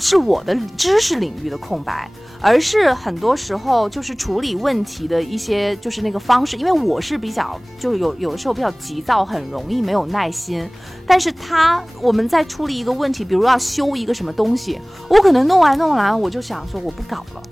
是我的知识领域的空白，而是很多时候就是处理问题的一些就是那个方式。因为我是比较就有有的时候比较急躁，很容易没有耐心。但是他我们在处理一个问题，比如要修一个什么东西，我可能弄完弄完，我就想说我不搞了，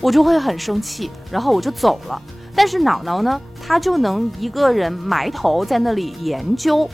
我就会很生气，然后我就走了。但是脑脑呢，他就能一个人埋头在那里研究，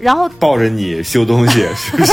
然后抱着你修东西，是不是？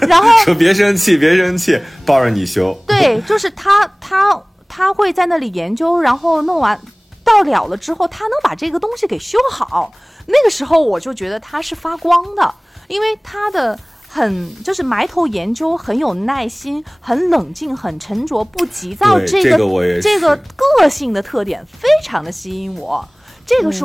然后 说别生气，别生气，抱着你修。对，就是他他他会在那里研究，然后弄完到了了之后，他能把这个东西给修好。那个时候我就觉得他是发光的，因为他的很就是埋头研究，很有耐心，很冷静，很沉着，不急躁。对这这个我也是这个个性的特点非常的吸引我。这个是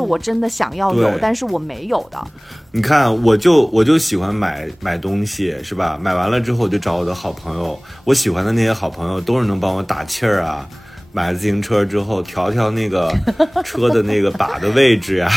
我真的想要有，对但是我没有的。你看，我就我就喜欢买买东西，是吧？买完了之后，我就找我的好朋友，我喜欢的那些好朋友都是能帮我打气儿啊。买了自行车之后，调调那个 车的那个把的位置呀、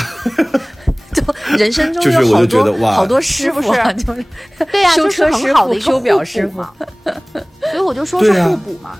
就人生中就是我有好多就觉得哇好多师傅啊，就是对呀、修 就是车师傅、很好的一个修表师傅嘛。所以我就说是互补嘛。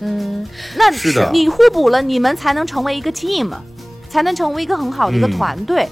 嗯，那是的你互补了，你们才能成为一个 team，才能成为一个很好的一个嗯团队。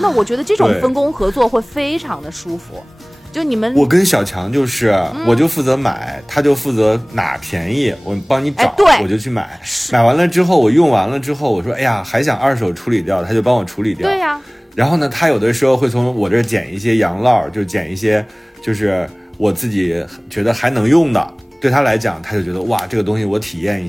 那我觉得这种分工合作会非常的舒服。就你们我跟小强就是，我就负责买，他就负责哪便宜，我帮你找，哎对我就去买。买完了之后，我用完了之后，我说，哎呀，还想二手处理掉，他就帮我处理掉。对呀、然后呢，他有的时候会从我这儿捡一些洋烙，就捡一些就是我自己觉得还能用的。对他来讲，他就觉得哇，这个东西我体验一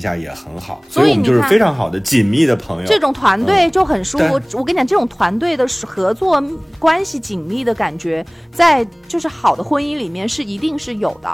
下也很好，所以以我们就是非常好的紧密的朋友。这种团队就很舒服。但我跟你讲，这种团队的合作关系紧密的感觉，在就是好的婚姻里面是一定是有的。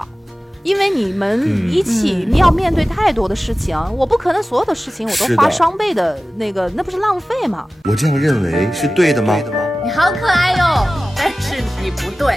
因为你们嗯一起，你要面对太多的事情，我不可能所有的事情我都花双倍的那个，那不是浪费吗？我这样认为是对的吗？你好可爱哟，但是你不对。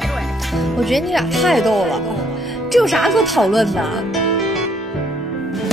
我觉得你俩太逗了，这有啥可讨论的？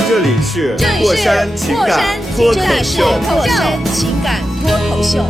这里是这里是过山情过感山脱口情感秀。过山情感脱口秀。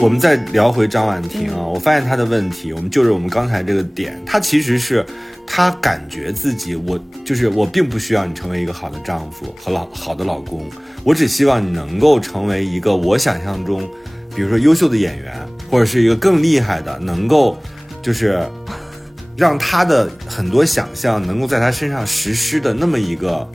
我们再聊回张婉婷啊，我发现她的问题，我们就是我们刚才这个点，她其实是她感觉自己，我就是我并不需要你成为一个好的丈夫和老好的老公，我只希望你能够成为一个我想象中，比如说优秀的演员，或者是一个更厉害的，能够就是 让他的很多想象能够在他身上实施的那么一个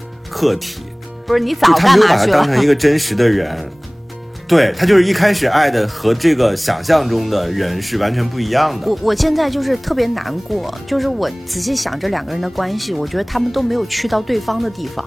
课题，不是你就早他没有把他？当成一个真实的人。对他就是一开始爱的和这个想象中的人是完全不一样的。我我现在就是特别难过，就是我仔细想这两个人的关系，我觉得他们都没有去到对方的地方，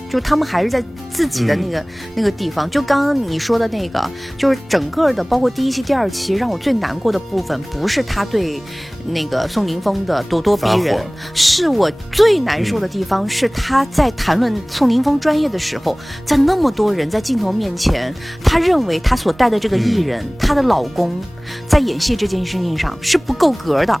就他们还是在自己的那个、那个地方。就刚刚你说的那个，就是整个的，包括第一期、第二期，让我最难过的部分，不是他对那个宋宁峰的咄咄逼人，是我最难受的地方，是他在谈论宋宁峰专业的时候，在那么多人在镜头面前，他认为他所带的这个艺人，他的老公，在演戏这件事情上是不够格的。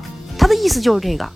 他的意思就是这个，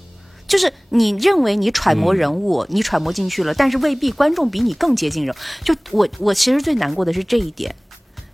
就是你认为你揣摩人物，你揣摩进去了，但是未必观众比你更接近人。就我我其实最难过的是这一点，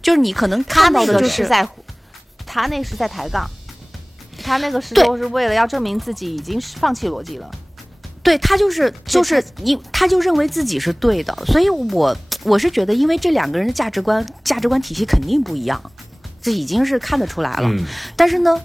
就是你可能看到的就是个在，他那是在抬杠，他那个时对候是为了要证明自己已经是放弃逻辑了。对他就是就是你他就认为自己是对的，所以我我是觉得，因为这两个人的价值观价值观体系肯定不一样，这已经是看得出来了。嗯，但是呢，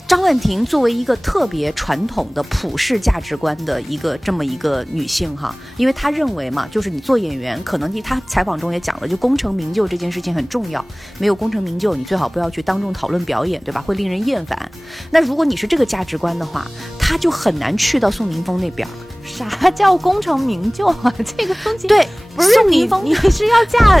张婉婷作为一个特别传统的普世价值观的一个这么一个女性哈，因为她认为嘛，就是你做演员，可能你她采访中也讲了，就功成名就这件事情很重要，没有功成名就，你最好不要去当众讨论表演，对吧？会令人厌烦。那如果你是这个价值观的话，她就很难去到宋宁峰那边。啥叫功成名就啊？这个东西对，不是你宋宁峰你是要嫁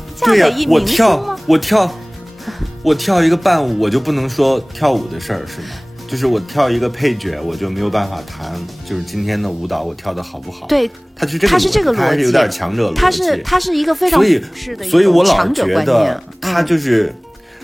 嫁、给一明星我跳吗？我跳我跳一个伴舞，我就不能说跳舞的事儿是吗？就是我跳一个配角，我就没有办法谈，就是今天的舞蹈我跳的好不好？，对，他是这个他是这个逻辑他还是有点强者逻辑，他是他是一个非常所以所以我老觉得。他嗯就是、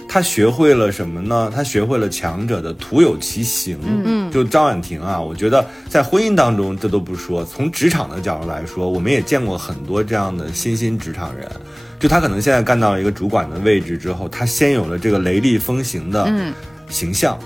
他学会了什么呢？他学会了强者的徒有其形。嗯就张婉婷啊，我觉得在婚姻当中这都不说，从职场的角度来说，我们也见过很多这样的新兴职场人。就他可能现在干到了一个主管的位置之后，他先有了这个雷厉风行的嗯形象。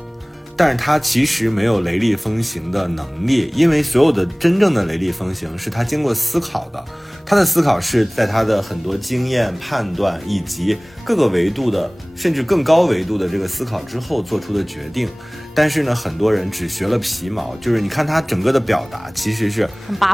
但是他其实没有雷厉风行的能力，因为所有的真正的雷厉风行是他经过思考的，他的思考是在他的很多经验判断以及各个维度的，甚至更高维度的这个思考之后做出的决定。但是呢，很多人只学了皮毛，就是你看他整个的表达其实是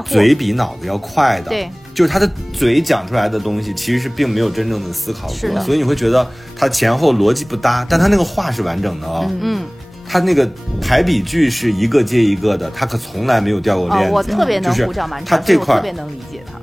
嘴比脑子要快的，对，就是他的嘴讲出来的东西其实是并没有真正的思考过，所以你会觉得他前后逻辑不搭，但他那个话是完整的哦。嗯，他那个排比句是一个接一个的，他可从来没有掉过链子。，哦我特别能就是胡搅蛮他这块特别能理解他，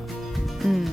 嗯，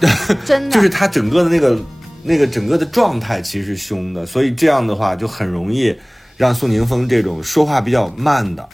真的。就是他整个的那个那个整个的状态其实是凶的，所以这样的话就很容易让宋宁峰这种说话比较慢的，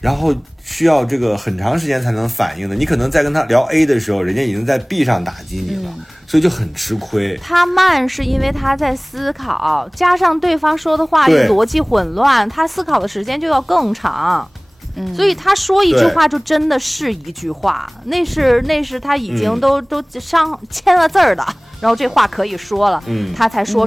然后需要这个很长时间才能反应的，你可能在跟他聊 A 的时候，人家已经在 B 上打击你了，所以就很吃亏。他慢是因为他在思考，加上对方说的话对。逻辑混乱，他思考的时间就要更长。嗯。所以他说一句话就真的是一句话，那是那是他已经嗯。都、都上签了字儿的，然后这话可以说了，嗯。他才说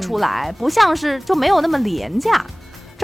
出来，不像是就没有那么廉价。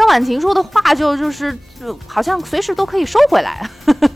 张婉婷说的话就就是就好像随时都可以收回来，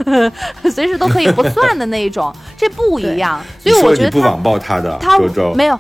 随时都可以不算的那一种，这不一样。所以我觉得不网暴他的，他周周没有，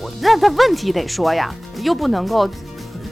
我那他问题得说呀，又不能够，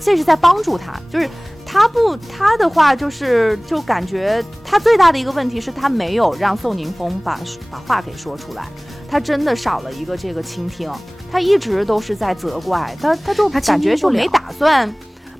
这是在帮助他，就是他不他的话就是就感觉他最大的一个问题是他没有让宋宁峰把把话给说出来，他真的少了一个这个倾听，他一直都是在责怪他，他就感觉就没打算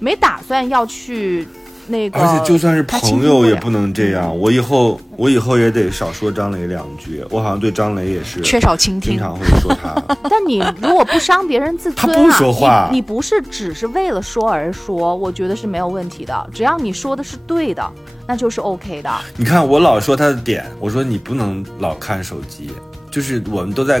没打算要去那个，而且就算是朋友也不能这样。我以后我以后也得少说张雷两句。我好像对张雷也是缺少倾听。经常会说他。但你如果不伤别人自尊、啊，他不说话你，你不是只是为了说而说，我觉得是没有问题的。只要你说的是对的，那就是 OK 的。你看我老说他的点，我说你不能老看手机，就是我们都在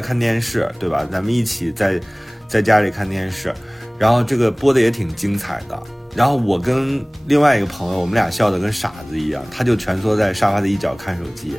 看电视，对吧？咱们一起在在家里看电视，然后这个播的也挺精彩的。然后我跟另外一个朋友，我们俩笑得跟傻子一样，他就蜷缩在沙发的一角看手机，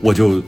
我就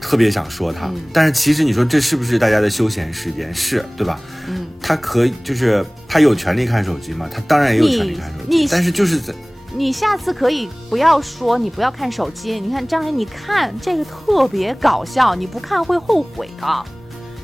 特别想说他。但是其实你说这是不是大家的休闲时间？是对吧？嗯，他可以就是他有权利看手机嘛？他当然也有权利看手机，但是就是在你下次可以不要说你不要看手机，你看张磊，你看这个特别搞笑，你不看会后悔的。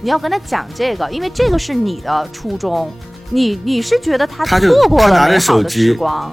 你要跟他讲这个，因为这个是你的初衷，你你是觉得他错过他拿着了美好的手机时光，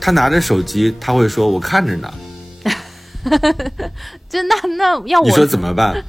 他拿着手机，他会说：“我看着呢。就那那要”我你说怎么办？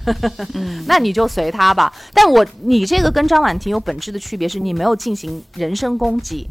那你就随他吧。但我你这个跟张婉婷有本质的区别是，你没有进行人身攻击，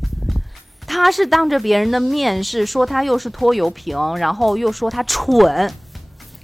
他是当着别人的面是说他又是拖油瓶，然后又说他蠢，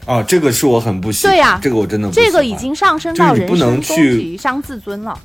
哦，这个是我很不喜欢。对呀这个我真的不这个已经上升到人身攻去击、伤自尊了。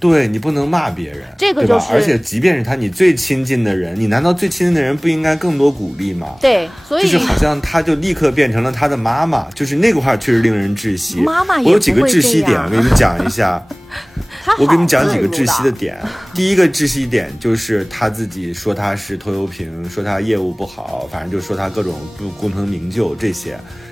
对你不能骂别人，对吧这个就是而且即便是他你最亲近的人，你难道最亲近的人不应该更多鼓励吗？对，所以就是好像他就立刻变成了他的妈妈，就是那个话确实令人窒息。妈妈也我有几个窒息点，我给你们讲一下。我给你们讲几个窒息的点。第一个窒息点就是他自己说他是拖油瓶，说他业务不好，反正就说他各种不功成名就这些。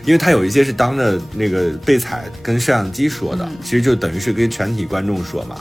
因为他有一些是当着那个被踩跟摄像机说的，其实就等于是跟全体观众说嘛。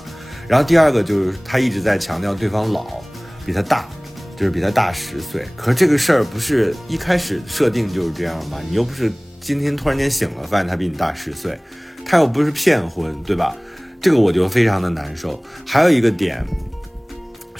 然后第二个就是他一直在强调对方老，比他大，就是比他大十岁。可是这个事儿不是一开始设定就是这样吗？你又不是今天突然间醒了，发现他比你大十岁，他又不是骗婚，对吧？这个我就非常的难受。还有一个点。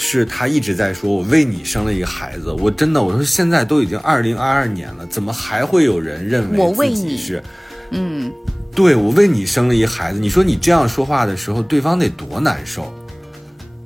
是他一直在说，我为你生了一个孩子，我真的，我说现在都已经二零二二年了，怎么还会有人认为我自己是，嗯，对我为你生了一孩子？你说你这样说话的时候，对方得多难受？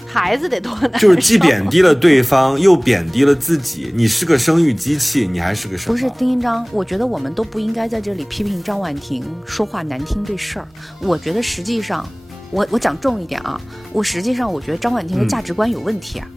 孩子得多难受，就是既贬低了对方，又贬低了自己。你是个生育机器，你还是个什么？不是丁一章，我觉得我们都不应该在这里批评张婉婷说话难听这事儿。我觉得实际上，我我讲重一点啊，我实际上我觉得张婉婷的嗯价值观有问题啊。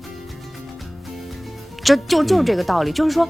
这就就是这个道理，就是说，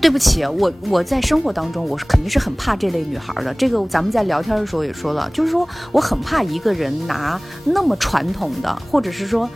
对不起，我我在生活当中，我是肯定是很怕这类女孩的。这个咱们在聊天的时候也说了，就是说我很怕一个人拿那么传统的，或者是说，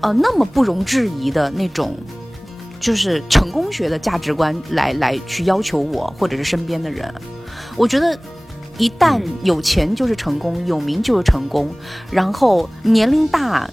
呃，那么不容置疑的那种。就是成功学的价值观来来去要求我或者是身边的人，我觉得一旦嗯有钱就是成功，有名就是成功，然后年龄大。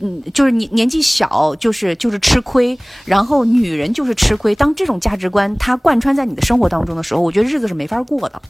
嗯，就是你年纪小，就是就是吃亏，然后女人就是吃亏。当这种价值观它贯穿在你的生活当中的时候，我觉得日子是没法过的。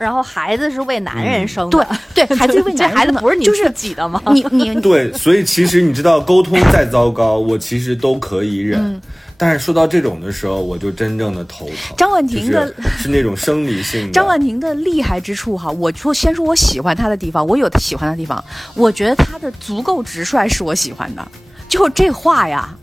然后孩子是为男人生对的，对，孩子为这男人生的孩子不是你自己的吗？你 你对，所以其实你知道，沟通再糟糕，我其实都可以忍。嗯但是说到这种的时候，我就真正的头疼。张婉婷的就是是那种生理性的。张婉婷的厉害之处哈，我说先说我喜欢她的地方，我有喜欢的地方，我觉得她的足够直率是我喜欢的。就这话呀，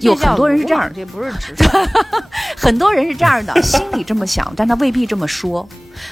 有很多人是这样，这不是直率，很多人是这样的，心里这么想，但他未必这么说。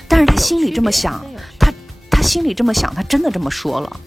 但是他心里这么想，他他心里这么想，他真的这么说了。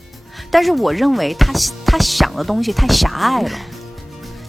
但是我认为他他想的东西太狭隘了，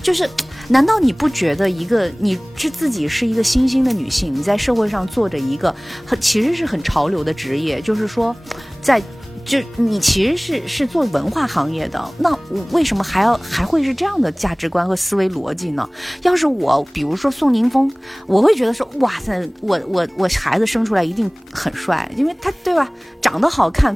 就是。难道你不觉得一个你是自己是一个新兴的女性，你在社会上做着一个很其实是很潮流的职业，就是说，在就你其实是是做文化行业的，那我为什么还要还会是这样的价值观和思维逻辑呢？要是我，比如说宋宁峰，我会觉得说，哇塞，我我我孩子生出来一定很帅，因为他对吧，长得好看，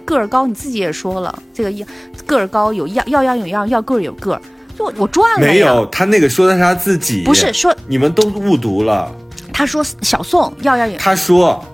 个儿高，你自己也说了，这个要个儿高有样要样有样，要个儿有个儿，就我我赚了。没有，他那个说的是他自己，不是说你们都误读了。他说小宋要要有他说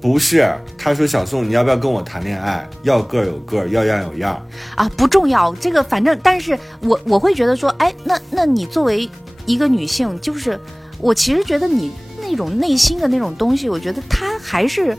不是，他说小宋，你要不要跟我谈恋爱？要个儿有个儿，要样有样。啊，不重要，这个反正，但是我我会觉得说，哎，那那你作为一个女性，就是我其实觉得你那种内心的那种东西，我觉得她还是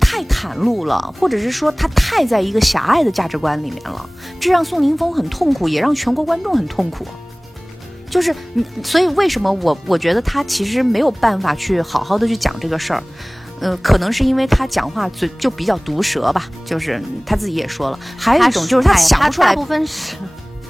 太袒露了，或者是说她太在一个狭隘的价值观里面了，这让宋宁峰很痛苦，也让全国观众很痛苦。就是，嗯所以为什么我我觉得他其实没有办法去好好的去讲这个事儿，嗯、可能是因为他讲话嘴就比较毒舌吧，就是他自己也说了，还有一种就是他哎想不出来大部分时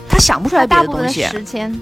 他想不出来别的的东西。时间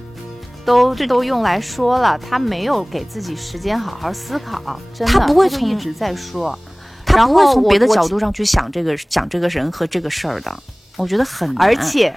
都都用来说了，他没有给自己时间好好思考，真的，他不会就一直在说。他不会从别的角度上去想这个讲这个人和这个事儿的，我觉得很难。而且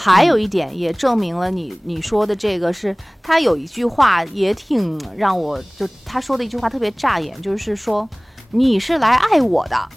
还有一点也证明了你你说的这个是，他有一句话也挺让我就他说的一句话特别扎眼，就是说你是来爱我的，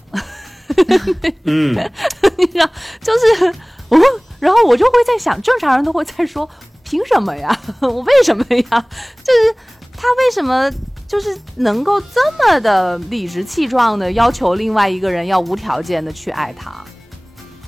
嗯，你知道就是我，然后我就会在想，正常人都会在说，凭什么呀？我为什么呀？就是他为什么就是能够这么的理直气壮的要求另外一个人要无条件的去爱他？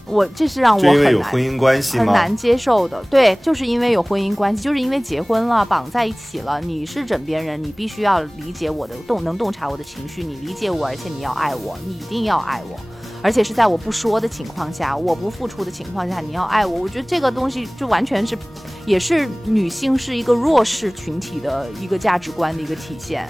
我这是让我很难有婚姻关系？很难接受的。对，就是因为有婚姻关系，就是因为结婚了，绑在一起了。你是枕边人，你必须要理解我的洞，能洞察我的情绪，你理解我，而且你要爱我，你一定要爱我，而且是在我不说的情况下，我不付出的情况下，你要爱我。我觉得这个东西就完全是，也是女性是一个弱势群体的一个价值观的一个体现。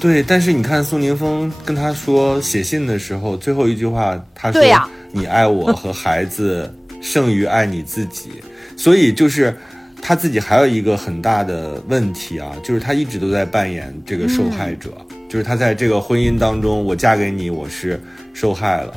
对，但是你看宋宁峰跟他说写信的时候，最后一句话他说：“对呀你爱我和孩子胜于爱你自己。”所以就是他自己还有一个很大的问题啊，就是他一直都在扮演这个受害者，就是他在这个婚姻当中，我嫁给你，我是受害了。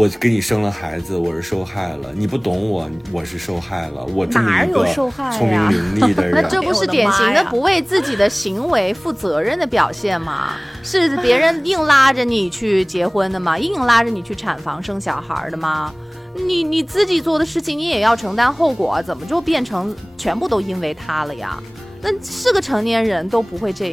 我给你生了孩子，我是受害了。你不懂我，我是受害了。我这么一个受害呀聪明伶俐的人，那这不是典型的不为自己的行为负责任的表现吗？是别人硬拉着你去结婚的吗？硬拉着你去产房生小孩的吗？你你自己做的事情，你也要承担后果，怎么就变成全部都因为他了呀？那是个成年人都不会这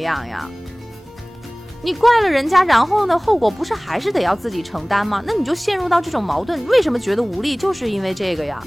样呀。你怪了人家，然后呢，后果不是还是得要自己承担吗？那你就陷入到这种矛盾，为什么觉得无力？就是因为这个呀。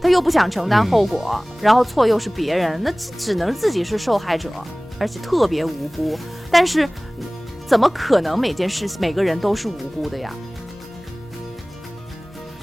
他又不想承担后果，然后错又是别人，那只只能自己是受害者，而且特别无辜。但是，怎么可能每件事每个人都是无辜的呀？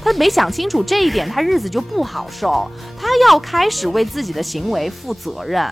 他没想清楚这一点，他日子就不好受。他要开始为自己的行为负责任，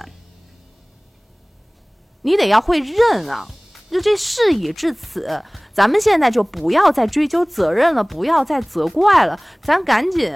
你得要会认啊。就这事已至此，咱们现在就不要再追究责任了，不要再责怪了，咱赶紧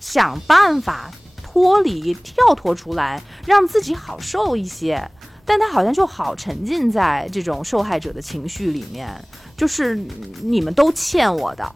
想办法脱离、跳脱出来，让自己好受一些。但他好像就好沉浸在这种受害者的情绪里面，就是你们都欠我的，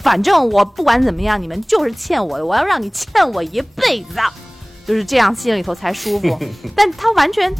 反正我不管怎么样，你们就是欠我的，我要让你欠我一辈子，就是这样，心里头才舒服。但他完全。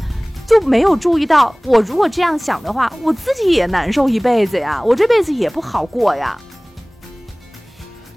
就没有注意到，我如果这样想的话，我自己也难受一辈子呀，我这辈子也不好过呀。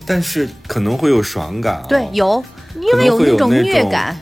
但是可能会有爽感、啊，对，有，可因为有种那种虐感，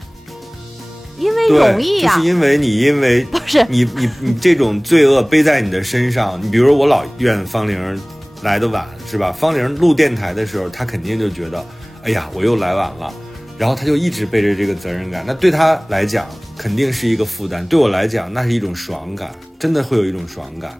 因为，容易呀、就是因为你因为不是。你你你这种罪恶背在你的身上，你比如说我老怨方玲来的晚是吧？方玲录电台的时候，她肯定就觉得，哎呀，我又来晚了，然后他就一直背着这个责任感，那对他来讲肯定是一个负担，对我来讲那是一种爽感，真的会有一种爽感。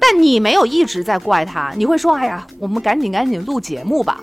但你没有一直在怪他，你会说：“哎呀，我们赶紧赶紧录节目吧。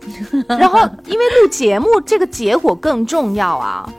”然后，因为录节目这个结果更重要啊，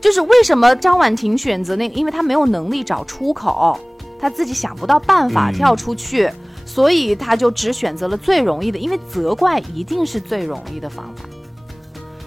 就是为什么张婉婷选择那个，因为她没有能力找出口，她自己想不到办法嗯跳出去，所以她就只选择了最容易的，因为责怪一定是最容易的方法。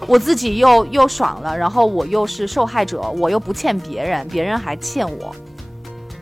我自己又又爽了，然后我又是受害者，我又不欠别人，别人还欠我，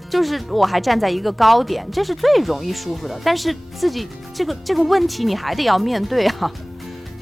就是我还站在一个高点，这是最容易舒服的。但是自己这个这个问题你还得要面对啊。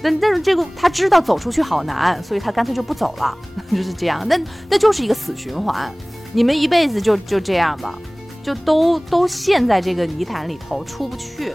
但但是这个他知道走出去好难，所以他干脆就不走了，就是这样。那那就是一个死循环，你们一辈子就就这样吧，就都都陷在这个泥潭里头出不去。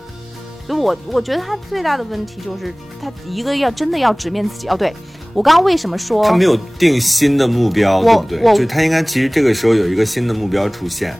所以我我觉得他最大的问题就是他一个要真的要直面自己。哦，对我刚刚为什么说他没有定新的目标，对不对？就是他应该其实这个时候有一个新的目标出现，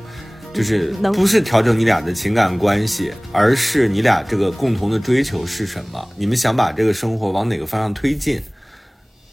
就是不是调整你俩的情感关系，而是你俩这个共同的追求是什么？你们想把这个生活往哪个方向推进？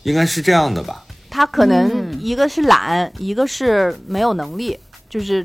应该是这样的吧？他可能嗯一个是懒，一个是没有能力，就是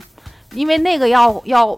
因为那个要要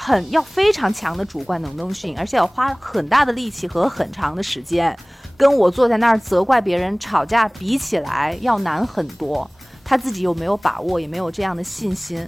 很要非常强的主观能动性，而且要花很大的力气和很长的时间，跟我坐在那儿责怪别人吵架比起来要难很多。他自己又没有把握，也没有这样的信心。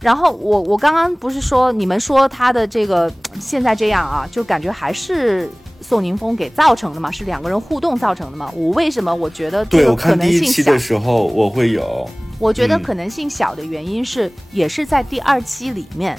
然后我我刚刚不是说你们说他的这个现在这样啊，就感觉还是宋宁峰给造成的嘛，是两个人互动造成的嘛？我为什么我觉得这对我看第一期的？时候，我会有，我觉得嗯可能性小的原因是，也是在第二期里面，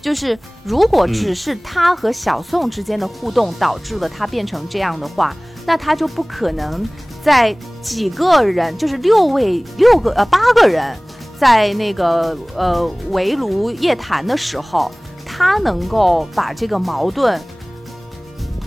就是如果嗯只是他和小宋之间的互动导致了他变成这样的话，那他就不可能在几个人，就是六位六个呃八个人，在那个呃围炉夜谈的时候，他能够把这个矛盾。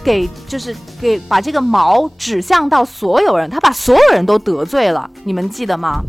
给就是给把这个矛指向到所有人，他把所有人都得罪了，你们记得吗？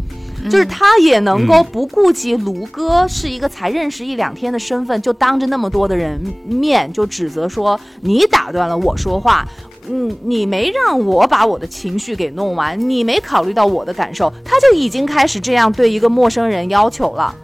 就是他也能够不顾及卢哥是一个才认识一两天的身份，就当着那么多的人面就指责说你打断了我说话。嗯，你没让我把我的情绪给弄完，你没考虑到我的感受，他就已经开始这样对一个陌生人要求了。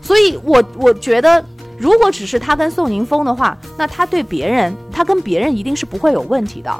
所以，我我觉得，如果只是他跟宋宁峰的话，那他对别人，他跟别人一定是不会有问题的。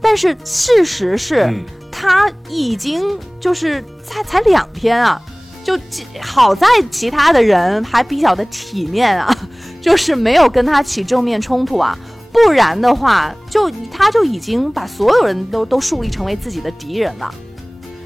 但是事实是，他已经就是才才两天啊，就好在其他的人还比较的体面啊，就是没有跟他起正面冲突啊。不然的话，就他就已经把所有人都都树立成为自己的敌人了，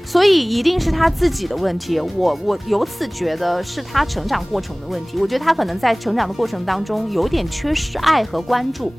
所以一定是他自己的问题。我我由此觉得是他成长过程的问题。我觉得他可能在成长的过程当中有点缺失爱和关注。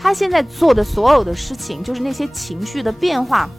他现在做的所有的事情，就是那些情绪的变化，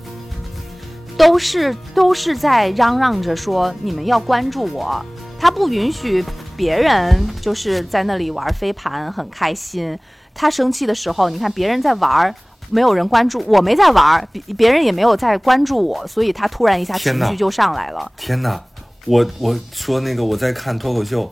都是都是在嚷嚷着说你们要关注我。他不允许别人就是在那里玩飞盘很开心。他生气的时候，你看别人在玩，没有人关注，我没在玩，别别人也没有在关注我，所以他突然一下情绪就上来了。天哪，我我说那个我在看脱口秀，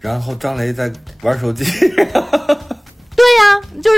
然后张雷在玩手机。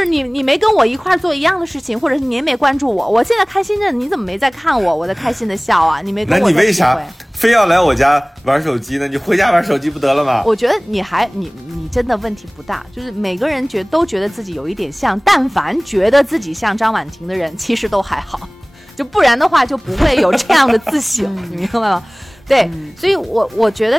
是你你没跟我一块做一样的事情，或者是你也没关注我，我现在开心着，你怎么没在看我？我在开心的笑啊，你没跟我。那你为啥？非要来我家玩手机呢？你回家玩手机不得了吗？我觉得你还你你真的问题不大，就是每个人觉都觉得自己有一点像，但凡觉得自己像张婉婷的人，其实都还好，就不然的话就不会有这样的自省，你明白吗？对，所以我我觉得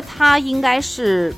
他应该是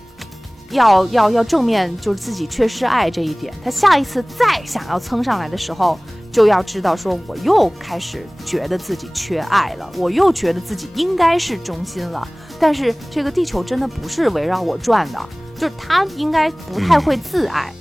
要要要正面，就是自己缺失爱这一点，他下一次再想要蹭上来的时候。就要知道，说我又开始觉得自己缺爱了，我又觉得自己应该是中心了。但是这个地球真的不是围绕我转的，就是他应该不太会自爱，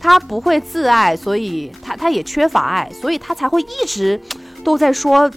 他不会自爱，所以他他也缺乏爱，所以他才会一直都在说，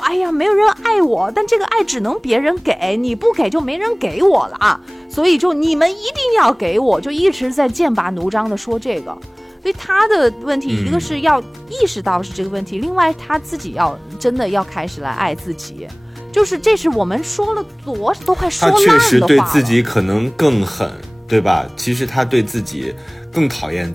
哎呀，没有人爱我，但这个爱只能别人给，你不给就没人给我了啊，所以就你们一定要给我，就一直在剑拔弩张的说这个。所以他的问题，一个是要意识到是这个问题，另外他自己要真的要开始来爱自己，就是这是我们说了多都快说烂的话他确实对自己可能更狠，对吧？其实他对自己更讨厌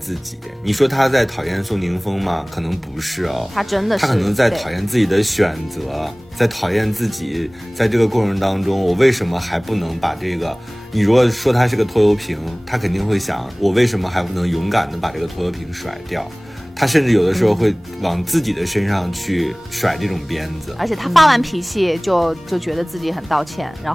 自己。你说他在讨厌宋宁峰吗？可能不是哦，他真的是他可能在讨厌自己的选择，在讨厌自己在这个过程当中，我为什么还不能把这个。你如果说他是个拖油瓶，他肯定会想，我为什么还不能勇敢的把这个拖油瓶甩掉？他甚至有的时候会往自己的身上去甩这种鞭子。而且他发完脾气就就觉得自己很道歉，然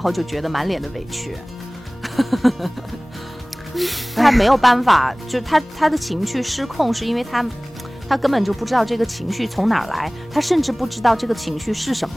后就觉得满脸的委屈。他没有办法，就他他的情绪失控，是因为他他根本就不知道这个情绪从哪儿来，他甚至不知道这个情绪是什么，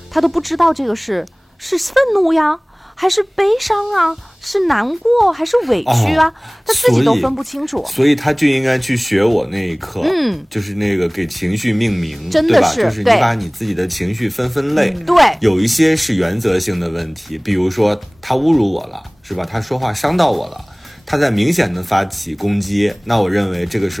他都不知道这个是是愤怒呀。还是悲伤啊，是难过还是委屈啊？他自己都分不清楚，所以他就应该去学我那一课，嗯，就是那个给情绪命名，真的是，就是你把你自己的情绪分分类，对，有一些是原则性的问题，比如说他侮辱我了，是吧？他说话伤到我了，他在明显的发起攻击，那我认为这个时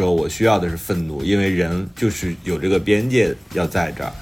候我需要的是愤怒，因为人就是有这个边界要在这儿。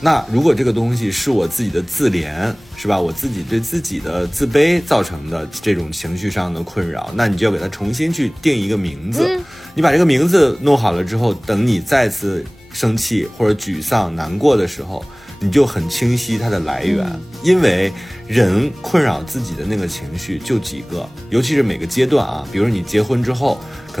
那如果这个东西是我自己的自怜，是吧？我自己对自己的自卑造成的这种情绪上的困扰，那你就要给它重新去定一个名字。你把这个名字弄好了之后，等你再次生气或者沮丧、难过的时候，你就很清晰它的来源。因为人困扰自己的那个情绪就几个，尤其是每个阶段啊，比如你结婚之后，可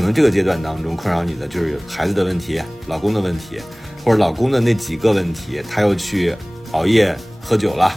能这个阶段当中困扰你的就是孩子的问题、老公的问题。或者老公的那几个问题，他又去熬夜喝酒了，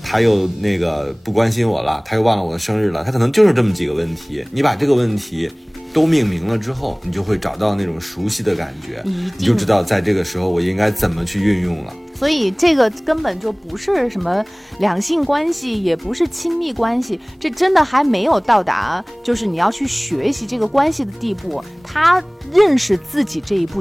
他又那个不关心我了，他又忘了我的生日了，他可能就是这么几个问题。你把这个问题都命名了之后，你就会找到那种熟悉的感觉，你就知道在这个时候我应该怎么去运用了。所以这个根本就不是什么两性关系，也不是亲密关系，这真的还没有到达就是你要去学习这个关系的地步。他认识自己这一步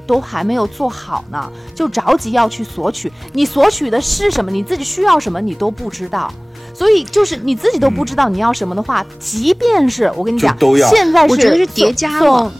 都还没有做好呢，就着急要去索取。你索取的是什么？你自己需要什么？你都不知道。所以就是你自己都不知道你要什么的话，即便是我跟你讲，现在我觉得是叠加了。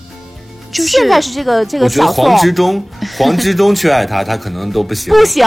现在是这个这个小黄执中，黄执中去爱他，他可能都不行。不行，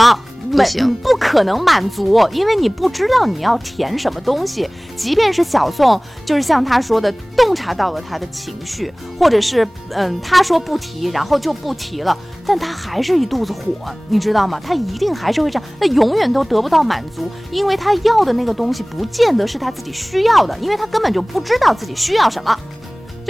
不行不可能满足，因为你不知道你要填什么东西。即便是小宋，就是像他说的，洞察到了他的情绪，或者是嗯，他说不提，然后就不提了，但他还是一肚子火，你知道吗？他一定还是会这样，他永远都得不到满足，因为他要的那个东西不见得是他自己需要的，因为他根本就不知道自己需要什么。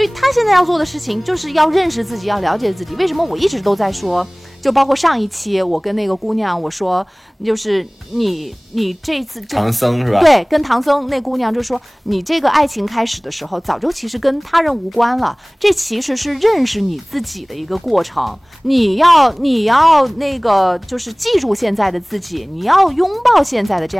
所以他现在要做的事情就是要认识自己，要了解自己。为什么我一直都在说？就包括上一期我跟那个姑娘我说，就是你你这次这唐僧是吧？对，跟唐僧那姑娘就说，你这个爱情开始的时候，早就其实跟他人无关了，这其实是认识你自己的一个过程。你要你要那个就是记住现在的自己，你要拥抱现在的这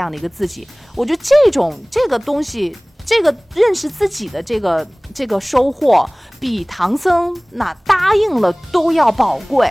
样的一个自己。我觉得这种这个东西。这个认识自己的这个这个收获，比唐僧那答应了都要宝贵。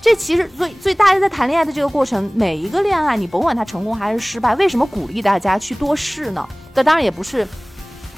这其实，所以所以大家在谈恋爱的这个过程，每一个恋爱，你甭管他成功还是失败，为什么鼓励大家去多试呢？这当然也不是，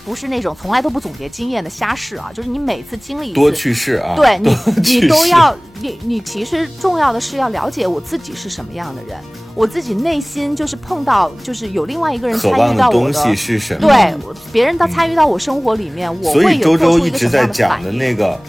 不是那种从来都不总结经验的瞎试啊，就是你每次经历一次，多去试啊，对 你你都要你你其实重要的是要了解我自己是什么样的人，我自己内心就是碰到就是有另外一个人参与到我的东西是什么？对，我别人他参与到我生活里面，我所会有以周周一直在讲。的那个，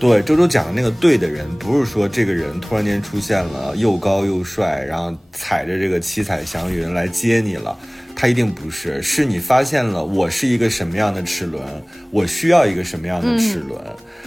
对周周讲的那个对的人，不是说这个人突然间出现了又高又帅，然后踩着这个七彩祥云来接你了。他一定不是，是你发现了我是一个什么样的齿轮，我需要一个什么样的齿轮，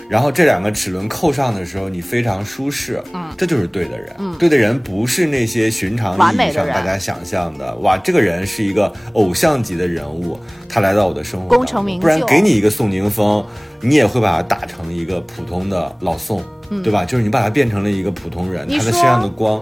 然后这两个齿轮扣上的时候，你非常舒适，嗯，这就是对的人。对的人不是那些寻常意义上大家想象的，哇，这个人是一个偶像级的人物，他来到我的生活当中，功成名不然给你一个宋宁峰，你也会把他打成一个普通的老宋，对吧？就是你把他变成了一个普通人，他的身上的光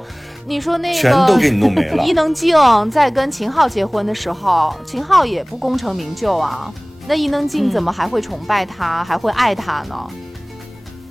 你说那个全都给你弄没了伊。能静在跟秦昊结婚的时候，秦昊也不功成名就啊。那伊能静怎么还会崇拜他，还会爱他呢？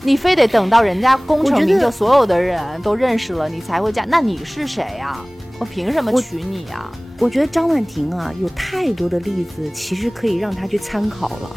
你非得等到人家功成名就，所有的人都认识了，你才会嫁？那你是谁呀、我凭什么娶你呀、我觉得张婉婷啊，有太多的例子，其实可以让她去参考了。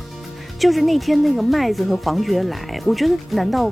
就是那天那个麦子和黄觉来，我觉得难道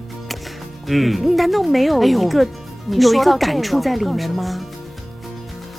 嗯，难道没有一个、你有一个说到这感触在里面吗？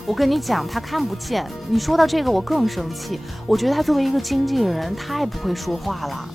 我跟你讲，他看不见。你说到这个，我更生气。我觉得他作为一个经纪人，太不会说话了。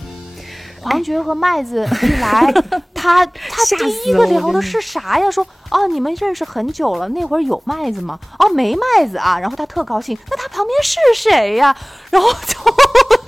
黄觉和麦子一来，他他第一个聊的是啥呀？说哦，你们认识很久了，那会儿有麦子吗？哦，没麦子啊。然后他特高兴，那他旁边是谁呀？然后就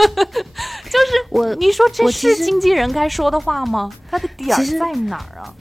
就是我你说这是经纪人该说的话吗？他的点儿在哪儿啊？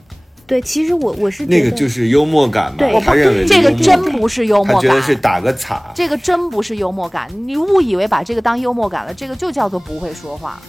对，其实我我是那个就是幽默感嘛对，他认为这个真不是幽默感，觉得是打个岔。这个真不是幽默感，你误以为把这个当幽默感了，这个就叫做不会说话。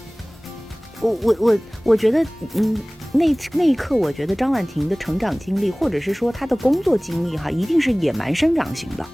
我我我我觉得，嗯，那那一刻，我觉得张婉婷的成长经历，或者是说她的工作经历，哈，一定是野蛮生长型的。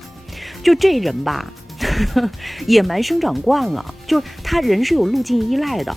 就这人吧，野蛮生长惯了，就是他人是有路径依赖的，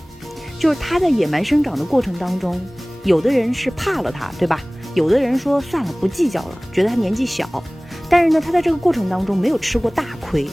就是他在野蛮生长的过程当中，有的人是怕了他，对吧？有的人说算了，不计较了，觉得他年纪小，但是呢，他在这个过程当中没有吃过大亏，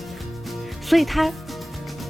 所以他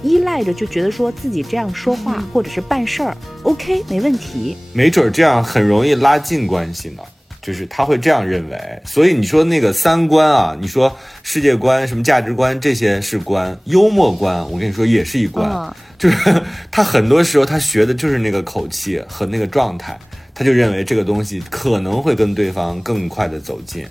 依赖着就觉得说自己这样说话、或者是办事儿，OK 没问题。没准儿这样很容易拉近关系呢。就是他会这样认为，所以你说那个三观啊，你说世界观、什么价值观这些是观，幽默观，我跟你说也是一关。嗯就是他很多时候他学的就是那个口气和那个状态，他就认为这个东西可能会跟对方更快的走近，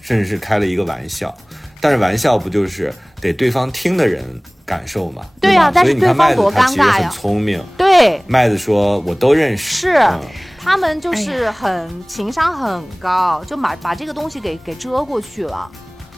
甚至是开了一个玩笑。但是玩笑不就是得对方听的人感受嘛？对呀吧所以你看但是对方麦子多他其实很尴尬呀聪明，对，麦子说我都认识，是嗯他们就是很情商很高，就把把这个东西给给遮过去了。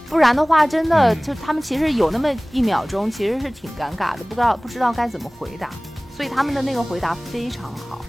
不然的话，真的嗯就他们其实有那么一秒钟，其实是挺尴尬的，不知道不知道该怎么回答，所以他们的那个回答非常好。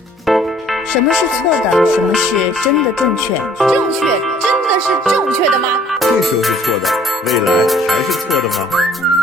什么是错的？什么是真的正确？正确真的是正确的吗？这时候是错的，未来还是错的吗？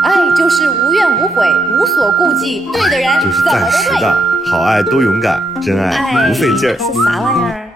爱就是无怨无悔，无所顾忌，对的人就是。暂时的，好爱都勇敢，真爱不费劲儿。是啥玩意儿？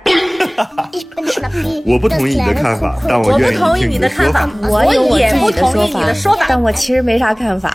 我不同意你的看法，但我愿意我不同意听你的看法说法。，我也不同意你的说法。但我其实没啥看法。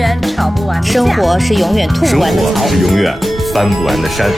是永远吵不完的。生活是永远吐不完的槽。是永远翻不完的山。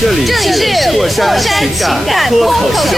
这里这里是过山情感脱口秀。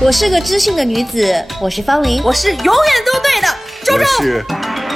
我是个知性的女子，我是方玲，我是永远都对的周周。我是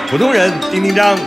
普通人丁丁张。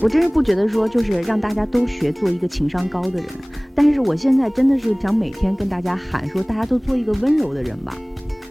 我真是不觉得说就是让大家都学做一个情商高的人，但是我现在真的是想每天跟大家喊说，大家都做一个温柔的人吧。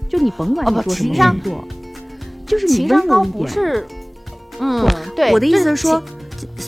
就你甭管你做什么工作，就是你温柔一点。不是，嗯，对，我的意思是说，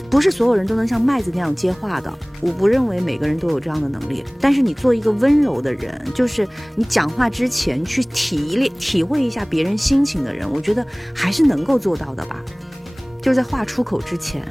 不是所有人都能像麦子那样接话的。我不认为每个人都有这样的能力，但是你做一个温柔的人，就是你讲话之前去体验、体会一下别人心情的人，我觉得还是能够做到的吧。就是在话出口之前，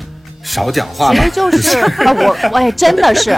少讲话吧其实，就是啊，我我也真的是，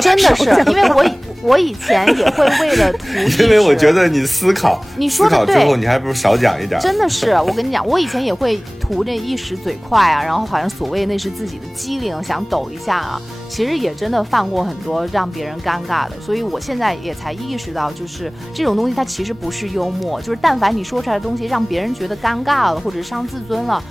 真的是，因为我以我以前也会为了图，因为我觉得你思考，你说的思考之后，对你还不如少讲一点。真的是，我跟你讲，我以前也会图这一时嘴快啊，然后好像所谓那是自己的机灵，想抖一下啊，其实也真的犯过很多让别人尴尬的，所以我现在也才意识到，就是这种东西它其实不是幽默，就是但凡你说出来的东西让别人觉得尴尬了或者伤自尊了，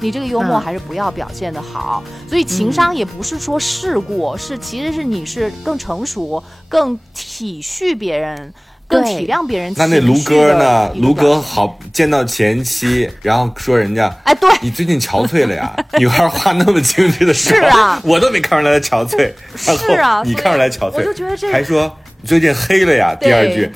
你这个幽默嗯还是不要表现的好。所以情商也不是说世故，是其实是你是更成熟、更体恤别人。更对体谅别人那那卢哥呢？卢哥好见到前妻，然后说人家，哎对你最近憔悴了呀？女孩画那么精致的时候，是啊我都没看出来她憔悴，然后是啊你看出来憔悴，我就觉得这还说你最近黑了呀？第二句，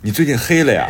你最近黑了呀？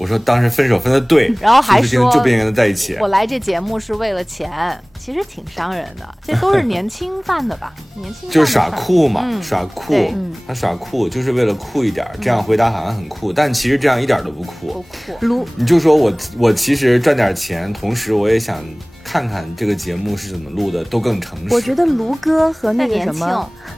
我说当时分手分的对，然后还是就不应该跟他在一起。我来这节目是为了钱，其实挺伤人的。这都是年轻犯的吧？年轻就是耍酷嘛，嗯耍酷对，他耍酷就是为了酷一点儿，这样回答好像很酷，但其实这样一点都不不酷。酷。你就说我我其实赚点钱，同时我也想看看这个节目是怎么录的，都更诚实。我觉得卢哥和那个什么，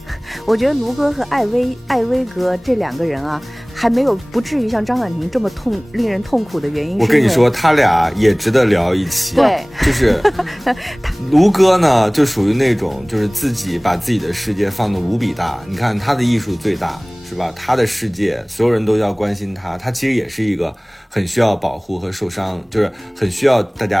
我觉得卢哥和艾薇艾薇哥这两个人啊，还没有不至于像张婉婷这么痛令人痛苦的原因。我跟你说，，他俩也值得聊一期。对，就是 卢哥呢，就属于那种就是自己把自己的世界放得无比大。你看他的艺术最大，是吧？他的世界所有人都要关心他，他其实也是一个很需要保护和受伤，就是很需要大家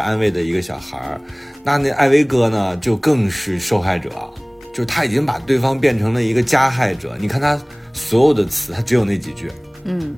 安慰的一个小孩儿。那那艾薇哥呢，就更是受害者，就是他已经把对方变成了一个加害者。你看他所有的词，他只有那几句。嗯，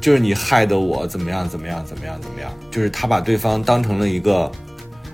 就是你害得我怎么样怎么样怎么样怎么样，就是他把对方当成了一个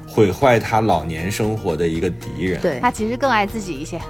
毁坏他老年生活的一个敌人。对他其实更爱自己一些。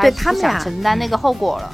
对他们俩承担那个后果了。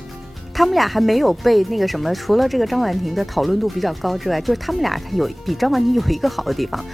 他们俩还没有被那个什么，除了这个张婉婷的讨论度比较高之外，就是他们俩有比张婉婷有一个好的地方，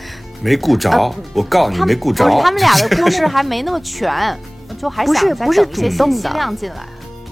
没顾着，啊我告诉你他没顾着。不是他们俩的故事还没那么全，就还不是想再不是主动的量进来。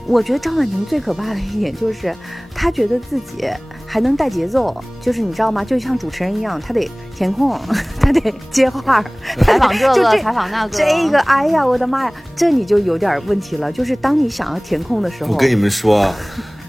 我觉得张婉婷最可怕的一点就是，她觉得自己还能带节奏，就是你知道吗？就像主持人一样，他得填空，他得接话儿，采访这个，就这采访那个，这个，哎呀，我的妈呀，这你就有点问题了。就是当你想要填空的时候，我跟你们说，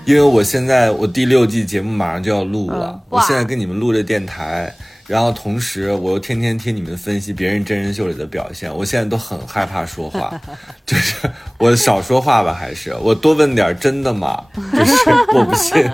因为我现在我第六季节目马上就要录了，嗯我现在跟你们录这电台，然后同时我又天天听你们分析别人真人秀里的表现，我现在都很害怕说话，就是我少说话吧，还是我多问点真的吗？就是我不信。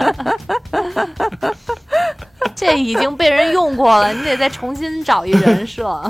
这已经被人用过了，你得再重新找一人设。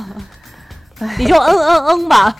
你就嗯嗯嗯吧，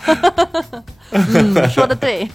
嗯，说的对。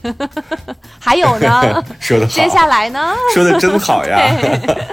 还有呢，说的好，接下来呢？说的真好呀。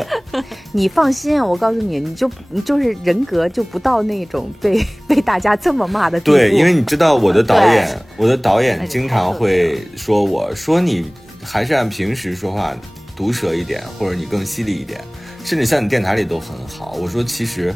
你放心，我告诉你，你就你就是人格就不到那种被被大家这么骂的地步。对，因为你知道我的导演，我的导演经常会说我说你还是按平时说话毒舌一点，或者你更犀利一点，甚至像你电台里都很好。我说其实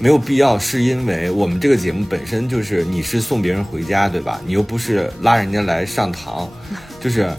没有必要，是因为我们这个节目本身就是你是送别人回家，对吧？你又不是拉人家来上堂，就是。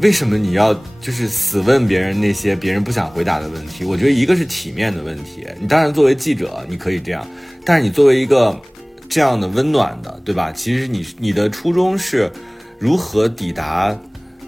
为什么你要就是死问别人那些别人不想回答的问题？我觉得一个是体面的问题，你当然作为记者你可以这样，但是你作为一个这样的温暖的，对吧？其实你你的初衷是如何抵达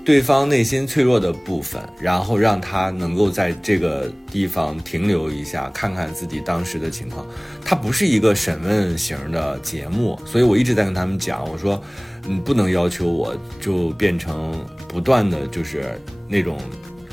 对方内心脆弱的部分，然后让他能够在这个地方停留一下，看看自己当时的情况。它不是一个审问型的节目，所以我一直在跟他们讲，我说，你，不能要求我就变成不断的就是那种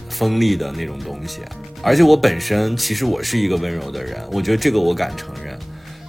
锋利的那种东西。而且我本身其实我是一个温柔的人，我觉得这个我敢承认，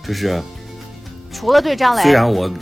就是除了对张雷，虽然我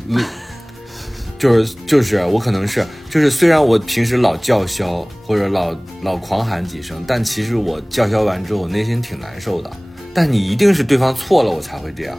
就是就是我可能是就是虽然我平时老叫嚣或者老老狂喊几声，但其实我叫嚣完之后，我内心挺难受的。但你一定是对方错了，我才会这样，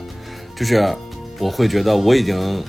就是我会觉得我已经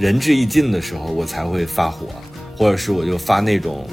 仁至义尽的时候，我才会发火，或者是我就发那种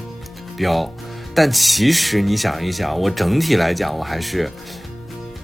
飙。但其实你想一想，我整体来讲，我还是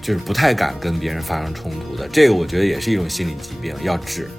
就是不太敢跟别人发生冲突的。这个我觉得也是一种心理疾病，要治。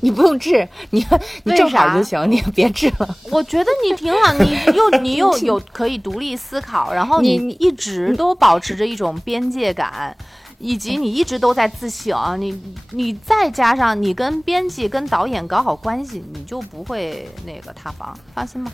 你不用治，你你正好就行，你别治了。我觉得你挺好，你 又你又有可以独立思考，然后你你一直都保持着一种边界感，以及你一直都在自省，你你再加上你跟编辑跟导演搞好关系，你就不会那个塌房，放心吧。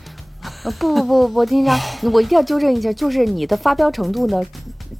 呃不不不不，丁章，我一定要纠正一下，就是你的发飙程度呢，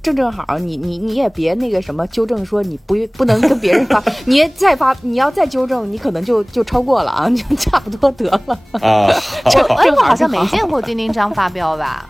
正正好，你你你也别那个什么纠正说你不不能跟别人发，你再发你要再纠正，你可能就就超过了啊，就差不多得了。啊，我哎，我好像没见过丁丁张发飙吧？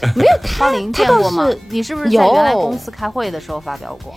没有他林他倒见过吗是？你是不是在原来公司开会的时候发飙过？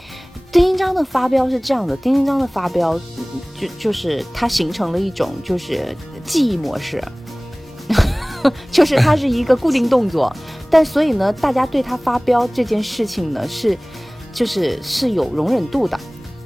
丁丁章的发飙是这样的，丁丁章的发飙嗯就就是它形成了一种就是记忆模式，就是它是一个固定动作，但所以呢，大家对他发飙这件事情呢是就是是有容忍度的。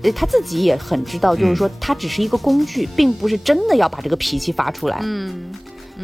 呃，他自己也很知道，就是说，他只是一个工具，并不是真的要把这个脾气发出来。嗯，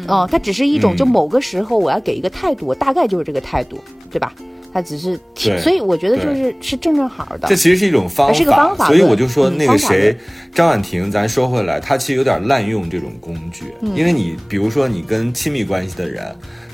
哦，他只是一种，嗯就某个时候我要给一个态度，我大概就是这个态度，对吧？它只是所以我觉得就是是正正好的这。其实是一种方法，是个方法所以我就说嗯那个谁，张婉婷，咱说回来，她其实有点滥用这种工具，嗯因为你比如说你跟亲密关系的人，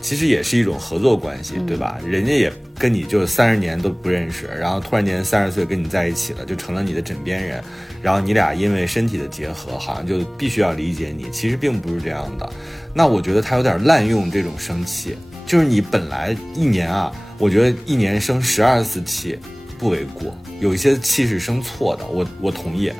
其实也是一种合作关系，嗯对吧？人家也跟你就是三十年都不认识，然后突然间三十岁跟你在一起了，就成了你的枕边人，然后你俩因为身体的结合，好像就必须要理解你，其实并不是这样的。那我觉得他有点滥用这种生气，就是你本来一年啊，我觉得一年生十二次气不为过，有一些气是生错的，我我同意，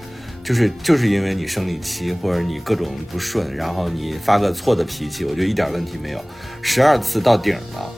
就是就是因为你生理期或者你各种不顺，然后你发个错的脾气，我觉得一点问题没有，十二次到顶了，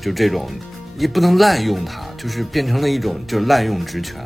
就这种你不能滥用它，就是变成了一种就是滥用职权。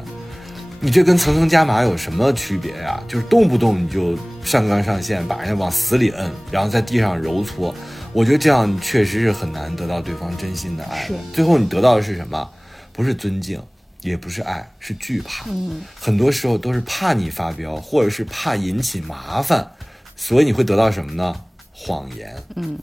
你这跟层层加码有什么区别呀？就是动不动你就上纲上线，把人家往死里摁，然后在地上揉搓。我觉得这样确实是很难得到对方真心的爱是。最后你得到的是什么？不是尊敬，也不是爱，是惧怕。嗯，很多时候都是怕你发飙，或者是怕引起麻烦，所以你会得到什么呢？谎言，嗯，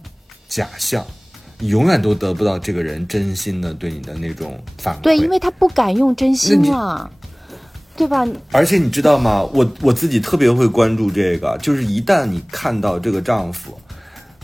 假象，你永远都得不到这个人真心的对你的那种反馈。对，因为他不敢用真心啊，对吧？而且你知道吗？我我自己特别会关注这个，就是一旦你看到这个丈夫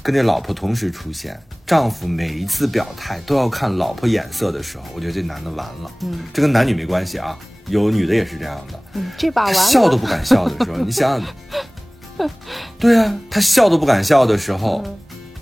跟这老婆同时出现，丈夫每一次表态都要看老婆眼色的时候，我觉得这男的完了。嗯，这跟男女没关系啊，有女的也是这样的。嗯，这把他完了，笑都不敢笑的时候，你想想，对啊，他笑都不敢笑的时候，嗯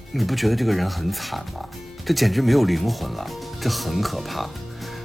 你不觉得这个人很惨吗？这简直没有灵魂了，这很可怕。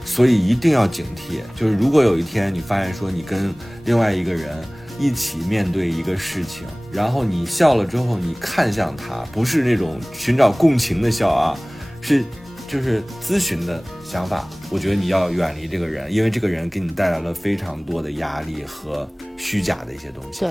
所以一定要警惕，就是如果有一天你发现说你跟另外一个人一起面对一个事情，然后你笑了之后，你看向他，不是那种寻找共情的笑啊，是就是咨询的想法。我觉得你要远离这个人，因为这个人给你带来了非常多的压力和虚假的一些东西。对，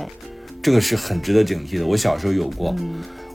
这个是很值得警惕的。我小时候有过，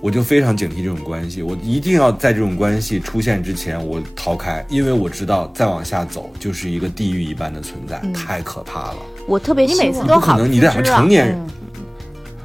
我就非常警惕这种关系，我一定要在这种关系出现之前我逃开，因为我知道再往下走就是一个地狱一般的存在，太可怕了。我特别你希望不可每次都好能，你两个成年人，嗯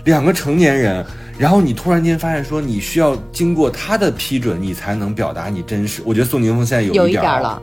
两个成年人，然后你突然间发现说你需要经过他的批准，你才能表达你真实。我觉得宋宁峰现在有有一点儿一点了，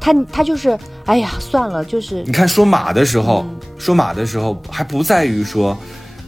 他他就是，哎呀，算了，就是你看说马的时候，嗯说马的时候还不在于说，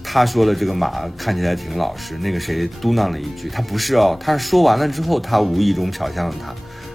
他说了这个马看起来挺老实，那个谁嘟囔了一句，他不是哦，他是说完了之后，他无意中瞟向了他，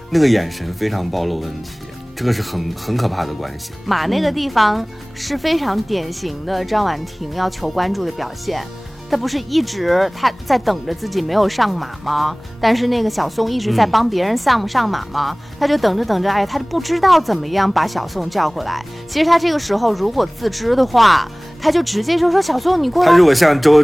那个眼神非常暴露问题，这个是很很可怕的关系。马那个地方是非常典型的张婉婷要求关注的表现。他不是一直他在等着自己没有上马吗？但是那个小宋一直在嗯帮别人上上马吗？他就等着等着，哎，他就不知道怎么样把小宋叫过来。其实他这个时候如果自知的话，他就直接就说小宋你过来他如果像周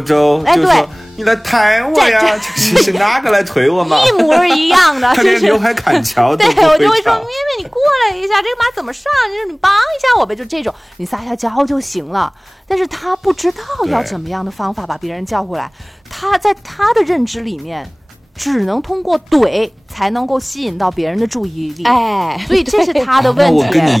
周，哎对就说你来抬我呀，这是哪个来推我嘛？一模一样的，他就是连刘海砍桥都对，我就会说，会跳妹妹，你过来一下，这个马怎么上？就是你帮一下我呗，就这种，你撒下娇就行了。但是他不知道要怎么样的方法把别人叫过来，他在他的认知里面，只能通过怼才能够吸引到别人的注意力。哎，所以这是他的问题。我跟你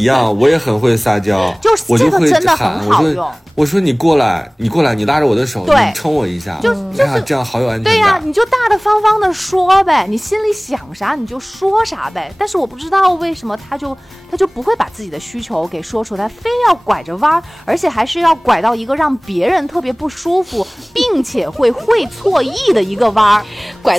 一样，我也很会撒娇，就是我就会这个真的很好用说我说你过来，你过来，你拉着我的手，对你撑我一下，就就是，这样好有安全感对呀、感。你就大大方方的说呗，你心里想啥你就说啥呗。但是我不知道为什么他就他就不会把自己的需求给说出来，非要拐着弯儿，而且还是要拐到一个让别人特别不舒服，并且会会错意的一个弯儿，拐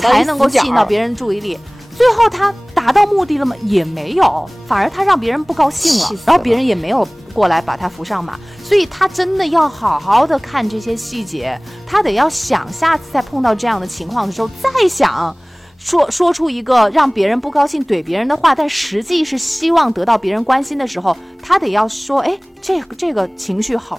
到才能够吸引到别人注意力。最后他达到目的了吗？也没有，反而他让别人不高兴了然后别人也没有过来把他扶上马。所以他真的要好好的看这些细节，他得要想下次再碰到这样的情况的时候再想。说说出一个让别人不高兴、怼别人的话，但实际是希望得到别人关心的时候，他得要说，哎，这个这个情绪好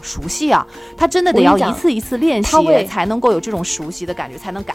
熟悉啊，他真的得要一次一次练习他，才能够有这种熟悉的感觉，才能改。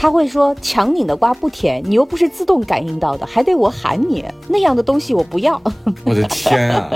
他会说强拧的瓜不甜，你又不是自动感应到的，还得我喊你，那样的东西我不要。我的天啊！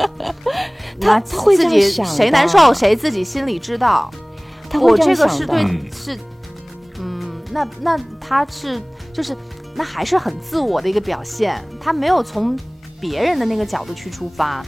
那他会自己想谁难受谁自己心里知道。他会我这个是对嗯是，嗯，那那他是就是那还是很自我的一个表现，他没有从别人的那个角度去出发，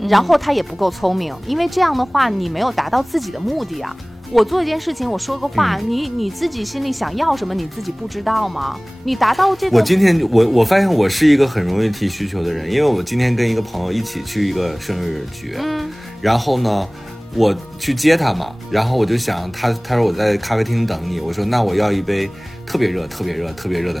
然后他也不够聪明，因为这样的话你没有达到自己的目的啊。我做一件事情，我说个话，你你自己心里想要什么，你自己不知道吗？你达到这个，我今天我我发现我是一个很容易提需求的人，因为我今天跟一个朋友一起去一个生日局，嗯。然后呢，我去接他嘛，然后我就想他他说我在咖啡厅等你，我说那我要一杯特别热、特别热、特别热的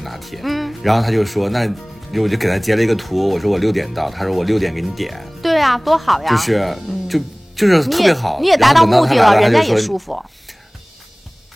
拿铁，嗯，然后他就说那我就给他截了一个图，我说我六点到，他说我六点给你点，对啊，多好呀，就是就就是特别好，你也达到目的了，人家也舒服。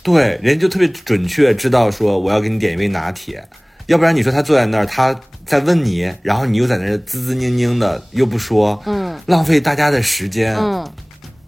对，人家就特别准确知道说我要给你点一杯拿铁，要不然你说他坐在那儿，他在问你，然后你又在那儿滋滋拧拧的又不说，嗯浪费大家的时间。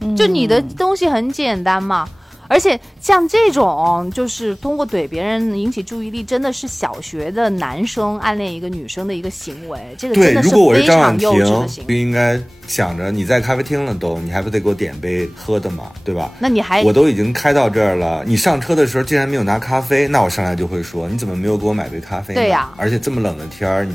嗯，就你的东西很简单嘛。而且像这种就是通过怼别人引起注意力，真的是小学的男生暗恋一个女生的一个行为，这个真对，的如果我是非张婉常婷幼稚的行，为。就应该想着你在咖啡厅了都，你还不得给我点杯喝的嘛，对吧？那你还我都已经开到这儿了，你上车的时候竟然没有拿咖啡，那我上来就会说你怎么没有给我买杯咖啡？对呀而且这么冷的天儿，你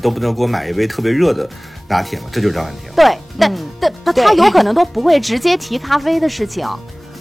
都不能给我买一杯特别热的拿铁吗？这就是张婉婷。对，但嗯但他有可能都不会直接提咖啡的事情，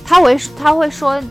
他会他会说，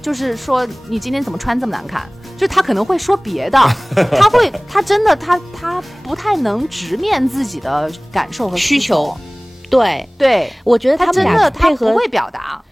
就是说你今天怎么穿这么难看？就他可能会说别的，他会他真的他他不太能直面自己的感受和需求。求，对，对。我觉得他们俩真的他配合不会表达。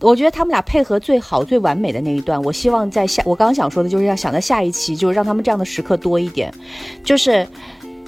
我觉得他们俩配合最好、最完美的那一段，我希望在下，我刚刚想说的就是要想在下一期，就是让他们这样的时刻多一点，就是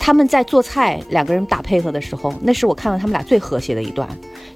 他们在做菜，两个人打配合的时候，那是我看到他们俩最和谐的一段，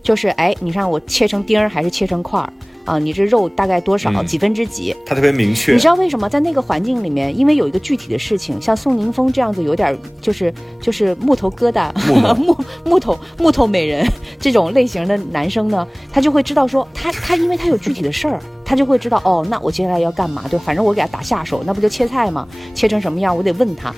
就是哎，你让我切成丁儿还是切成块儿啊？你这肉大概多少、嗯。几分之几？他特别明确，你知道为什么？在那个环境里面，因为有一个具体的事情，像宋宁峰这样子有点儿就是就是木头疙瘩、木 木头木头美人这种类型的男生呢，他就会知道说他他因为他有具体的事儿，他就会知道哦，那我接下来要干嘛？对，反正我给他打下手，那不就切菜吗？切成什么样，我得问他。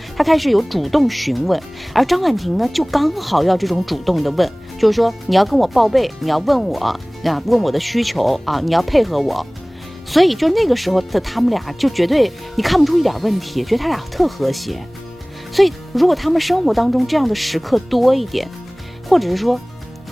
他开始有主动询问，而张婉婷呢，就刚好要这种主动的问，就是说你要跟我报备，你要问我啊，问我的需求啊，你要配合我。所以就那个时候的他们俩就绝对你看不出一点问题，觉得他俩特和谐。所以如果他们生活当中这样的时刻多一点，或者是说，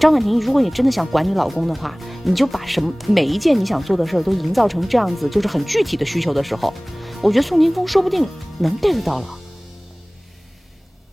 张婉婷，如果你真的想管你老公的话，你就把什么每一件你想做的事儿都营造成这样子，就是很具体的需求的时候，我觉得宋宁峰说不定能 get 到了，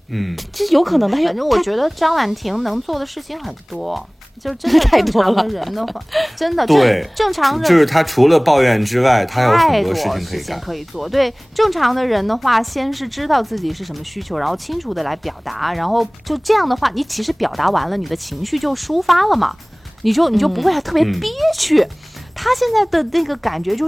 嗯，这有可能的。他有反正我觉得张婉婷能做的事情很多，就是真的 太多正常的了人的话，真的 对正正常人就是他除了抱怨之外，他有太很多事情可以干。可以做。对正常的人的话，先是知道自己是什么需求，然后清楚的来表达，然后就这样的话，你其实表达完了，你的情绪就抒发了嘛，你就你就不会特别嗯憋屈。他现在的那个感觉就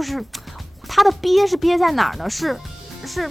是，他的憋是憋在哪儿呢？是是。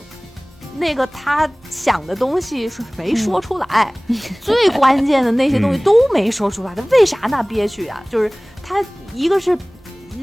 那个他想的东西是没说出来，最关键的那些东西嗯都没说出来，他为啥那憋屈啊？就是他一个是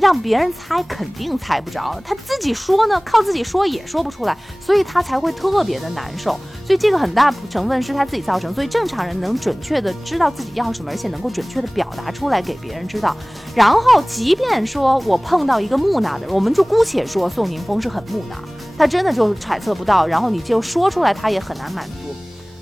让别人猜，肯定猜不着；他自己说呢，靠自己说也说不出来，所以他才会特别的难受。所以这个很大成分是他自己造成。所以正常人能准确的知道自己要什么，而且能够准确的表达出来给别人知道。然后，即便说我碰到一个木讷的人，我们就姑且说宋宁峰是很木讷，他真的就揣测不到，然后你就说出来，他也很难满足。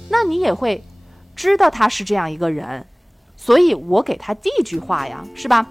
那你也会知道他是这样一个人，所以我给他第一句话呀，是吧？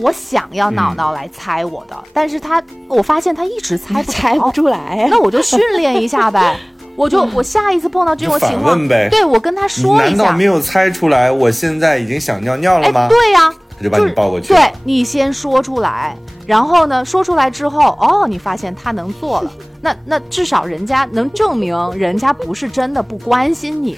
我想要脑脑来猜我的，但是他我发现他一直猜不 猜不出来，那我就训练一下呗，我就我下一次碰到这种情况，问呗。对我跟他说一下。难道没，有猜出来？我现在已经想尿尿了哎，吗？对呀、他就把你抱过去。对你先说出来，然后呢，说出来之后，哦，你发现他能做了，那那至少人家能证明人家不是真的不关心你，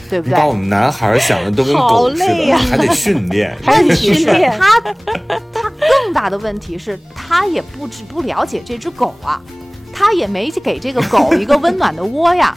对不对？你把我们男孩想的都跟好狗似的，还得训练。还得训是练。他，他更大的问题是，他也不知不了解这只狗啊，他也没给这个狗一个温暖的窝呀。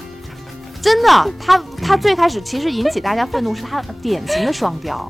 真的，他他最开始其实引起大家愤怒是他典型的双标。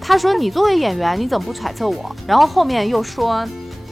他说：“你作为演员，你怎么不揣测我？”然后后面又说，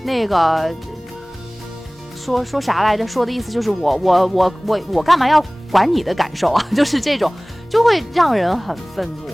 那个说说啥来着？说的意思就是我我我我我干嘛要管你的感受啊？就是这种，就会让人很愤怒。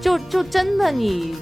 就就真的你，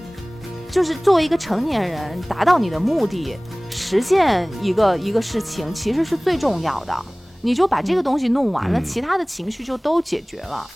就是作为一个成年人，达到你的目的，实现一个一个事情，其实是最重要的。你就把这个东西弄完了，嗯其他的情绪就都解决了。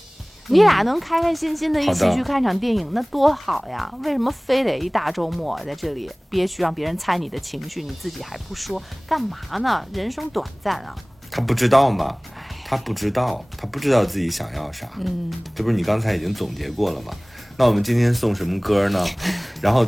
你俩能开开心心的一起去看场电影，那多好呀！为什么非得一大周末在这里憋屈，让别人猜你的情绪，你自己还不说，干嘛呢？人生短暂啊！他不知道吗？他不知道，他不知道自己想要啥。嗯，这不是你刚才已经总结过了吗？那我们今天送什么歌呢？然后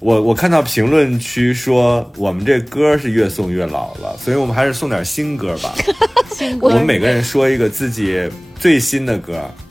我我看到评论区说我们这歌是越送越老了，所以我们还是送点新歌吧。新歌我们每个人说一个自己最新的歌，《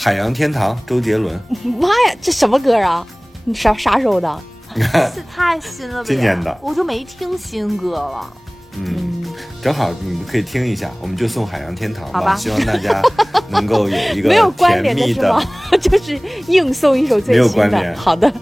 海洋天堂》周杰伦。妈呀，这什么歌啊？你啥啥时候的？是太新了吧？今年的我就没听新歌了。嗯，正好你们可以听一下，我们就送《海洋天堂》好吧希望大家 能够有一个没有关甜联的蜜的是吗？就是硬送一首最没有新的。关联好的，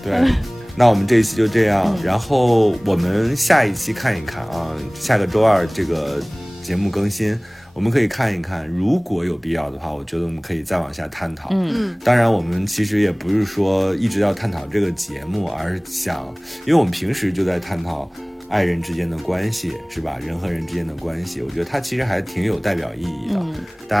对，那我们这一期就这样，嗯然后我们下一期看一看啊，下个周二这个节目更新，我们可以看一看，如果有必要的话，我觉得我们可以再往下探讨。嗯嗯，当然，我们其实也不是说一直要探讨这个节目，而是想，因为我们平时就在探讨爱人之间的关系，是吧？人和人之间的关系，我觉得它其实还挺有代表意义的。嗯大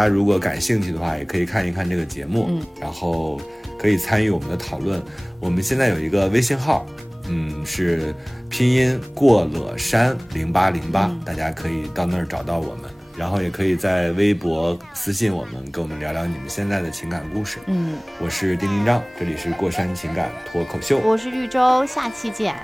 家如果感兴趣的话，也可以看一看这个节目，嗯然后可以参与我们的讨论。我们现在有一个微信号，嗯，是拼音过了山零八零八，大家可以到那儿找到我们，然后也可以在微博私信我们，跟我们聊聊你们现在的情感故事。嗯，我是丁丁张，这里是过山情感脱口秀。我是绿洲，下期见。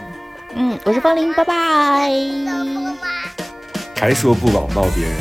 嗯，我是方玲，拜拜。还说不网暴别人，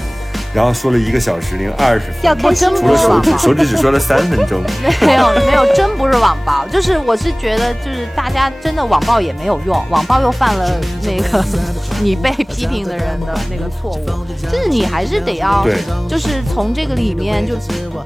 然后说了一个小时零二十分，要开心真除了手指，不是网暴，手指只说了三分钟。没有没有，真不是网暴，就是我是觉得，就是大家真的网暴也没有用，网暴又犯了那个 你被批评的人的那个错误，就是你还是得要，就是从这个里面就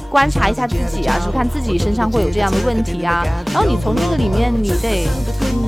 观察一下自己啊，是看自己身上会有这样的问题啊，然后你从这个里面你得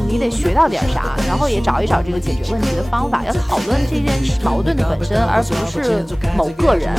你得学到点啥，然后也找一找这个解决问题的方法，要讨论这件事矛盾的本身，而不是某个人，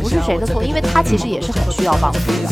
不是谁的错，因为他其实也是很需要帮助的。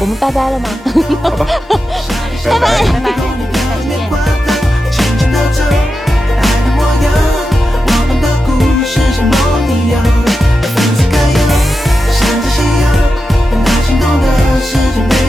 我们拜拜了吗？好吧，拜拜。拜拜，下期见。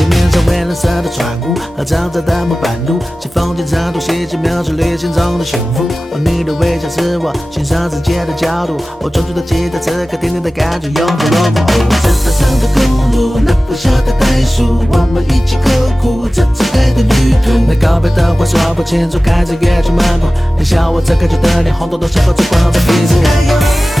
和长长的木板路，像风景长度细节描述旅行中的幸福。而你的微笑是我欣赏世界的角度，我专注的期待此刻甜甜的感觉永不落幕。这山上的公路，那不小的袋鼠，我们一起刻苦这次爱的旅途。那告别的话说不清楚，开着乐去漫步，你笑我这可爱的脸，红彤彤像火烛光在屁股。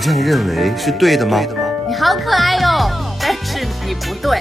这样认为是对的吗？你好可爱哟，但是你不对。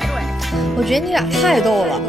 我觉得你俩太逗了，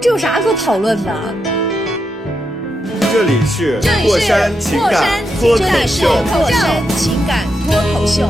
这有啥可讨论的？这里是过山情感脱口这里是。过山情感脱口秀。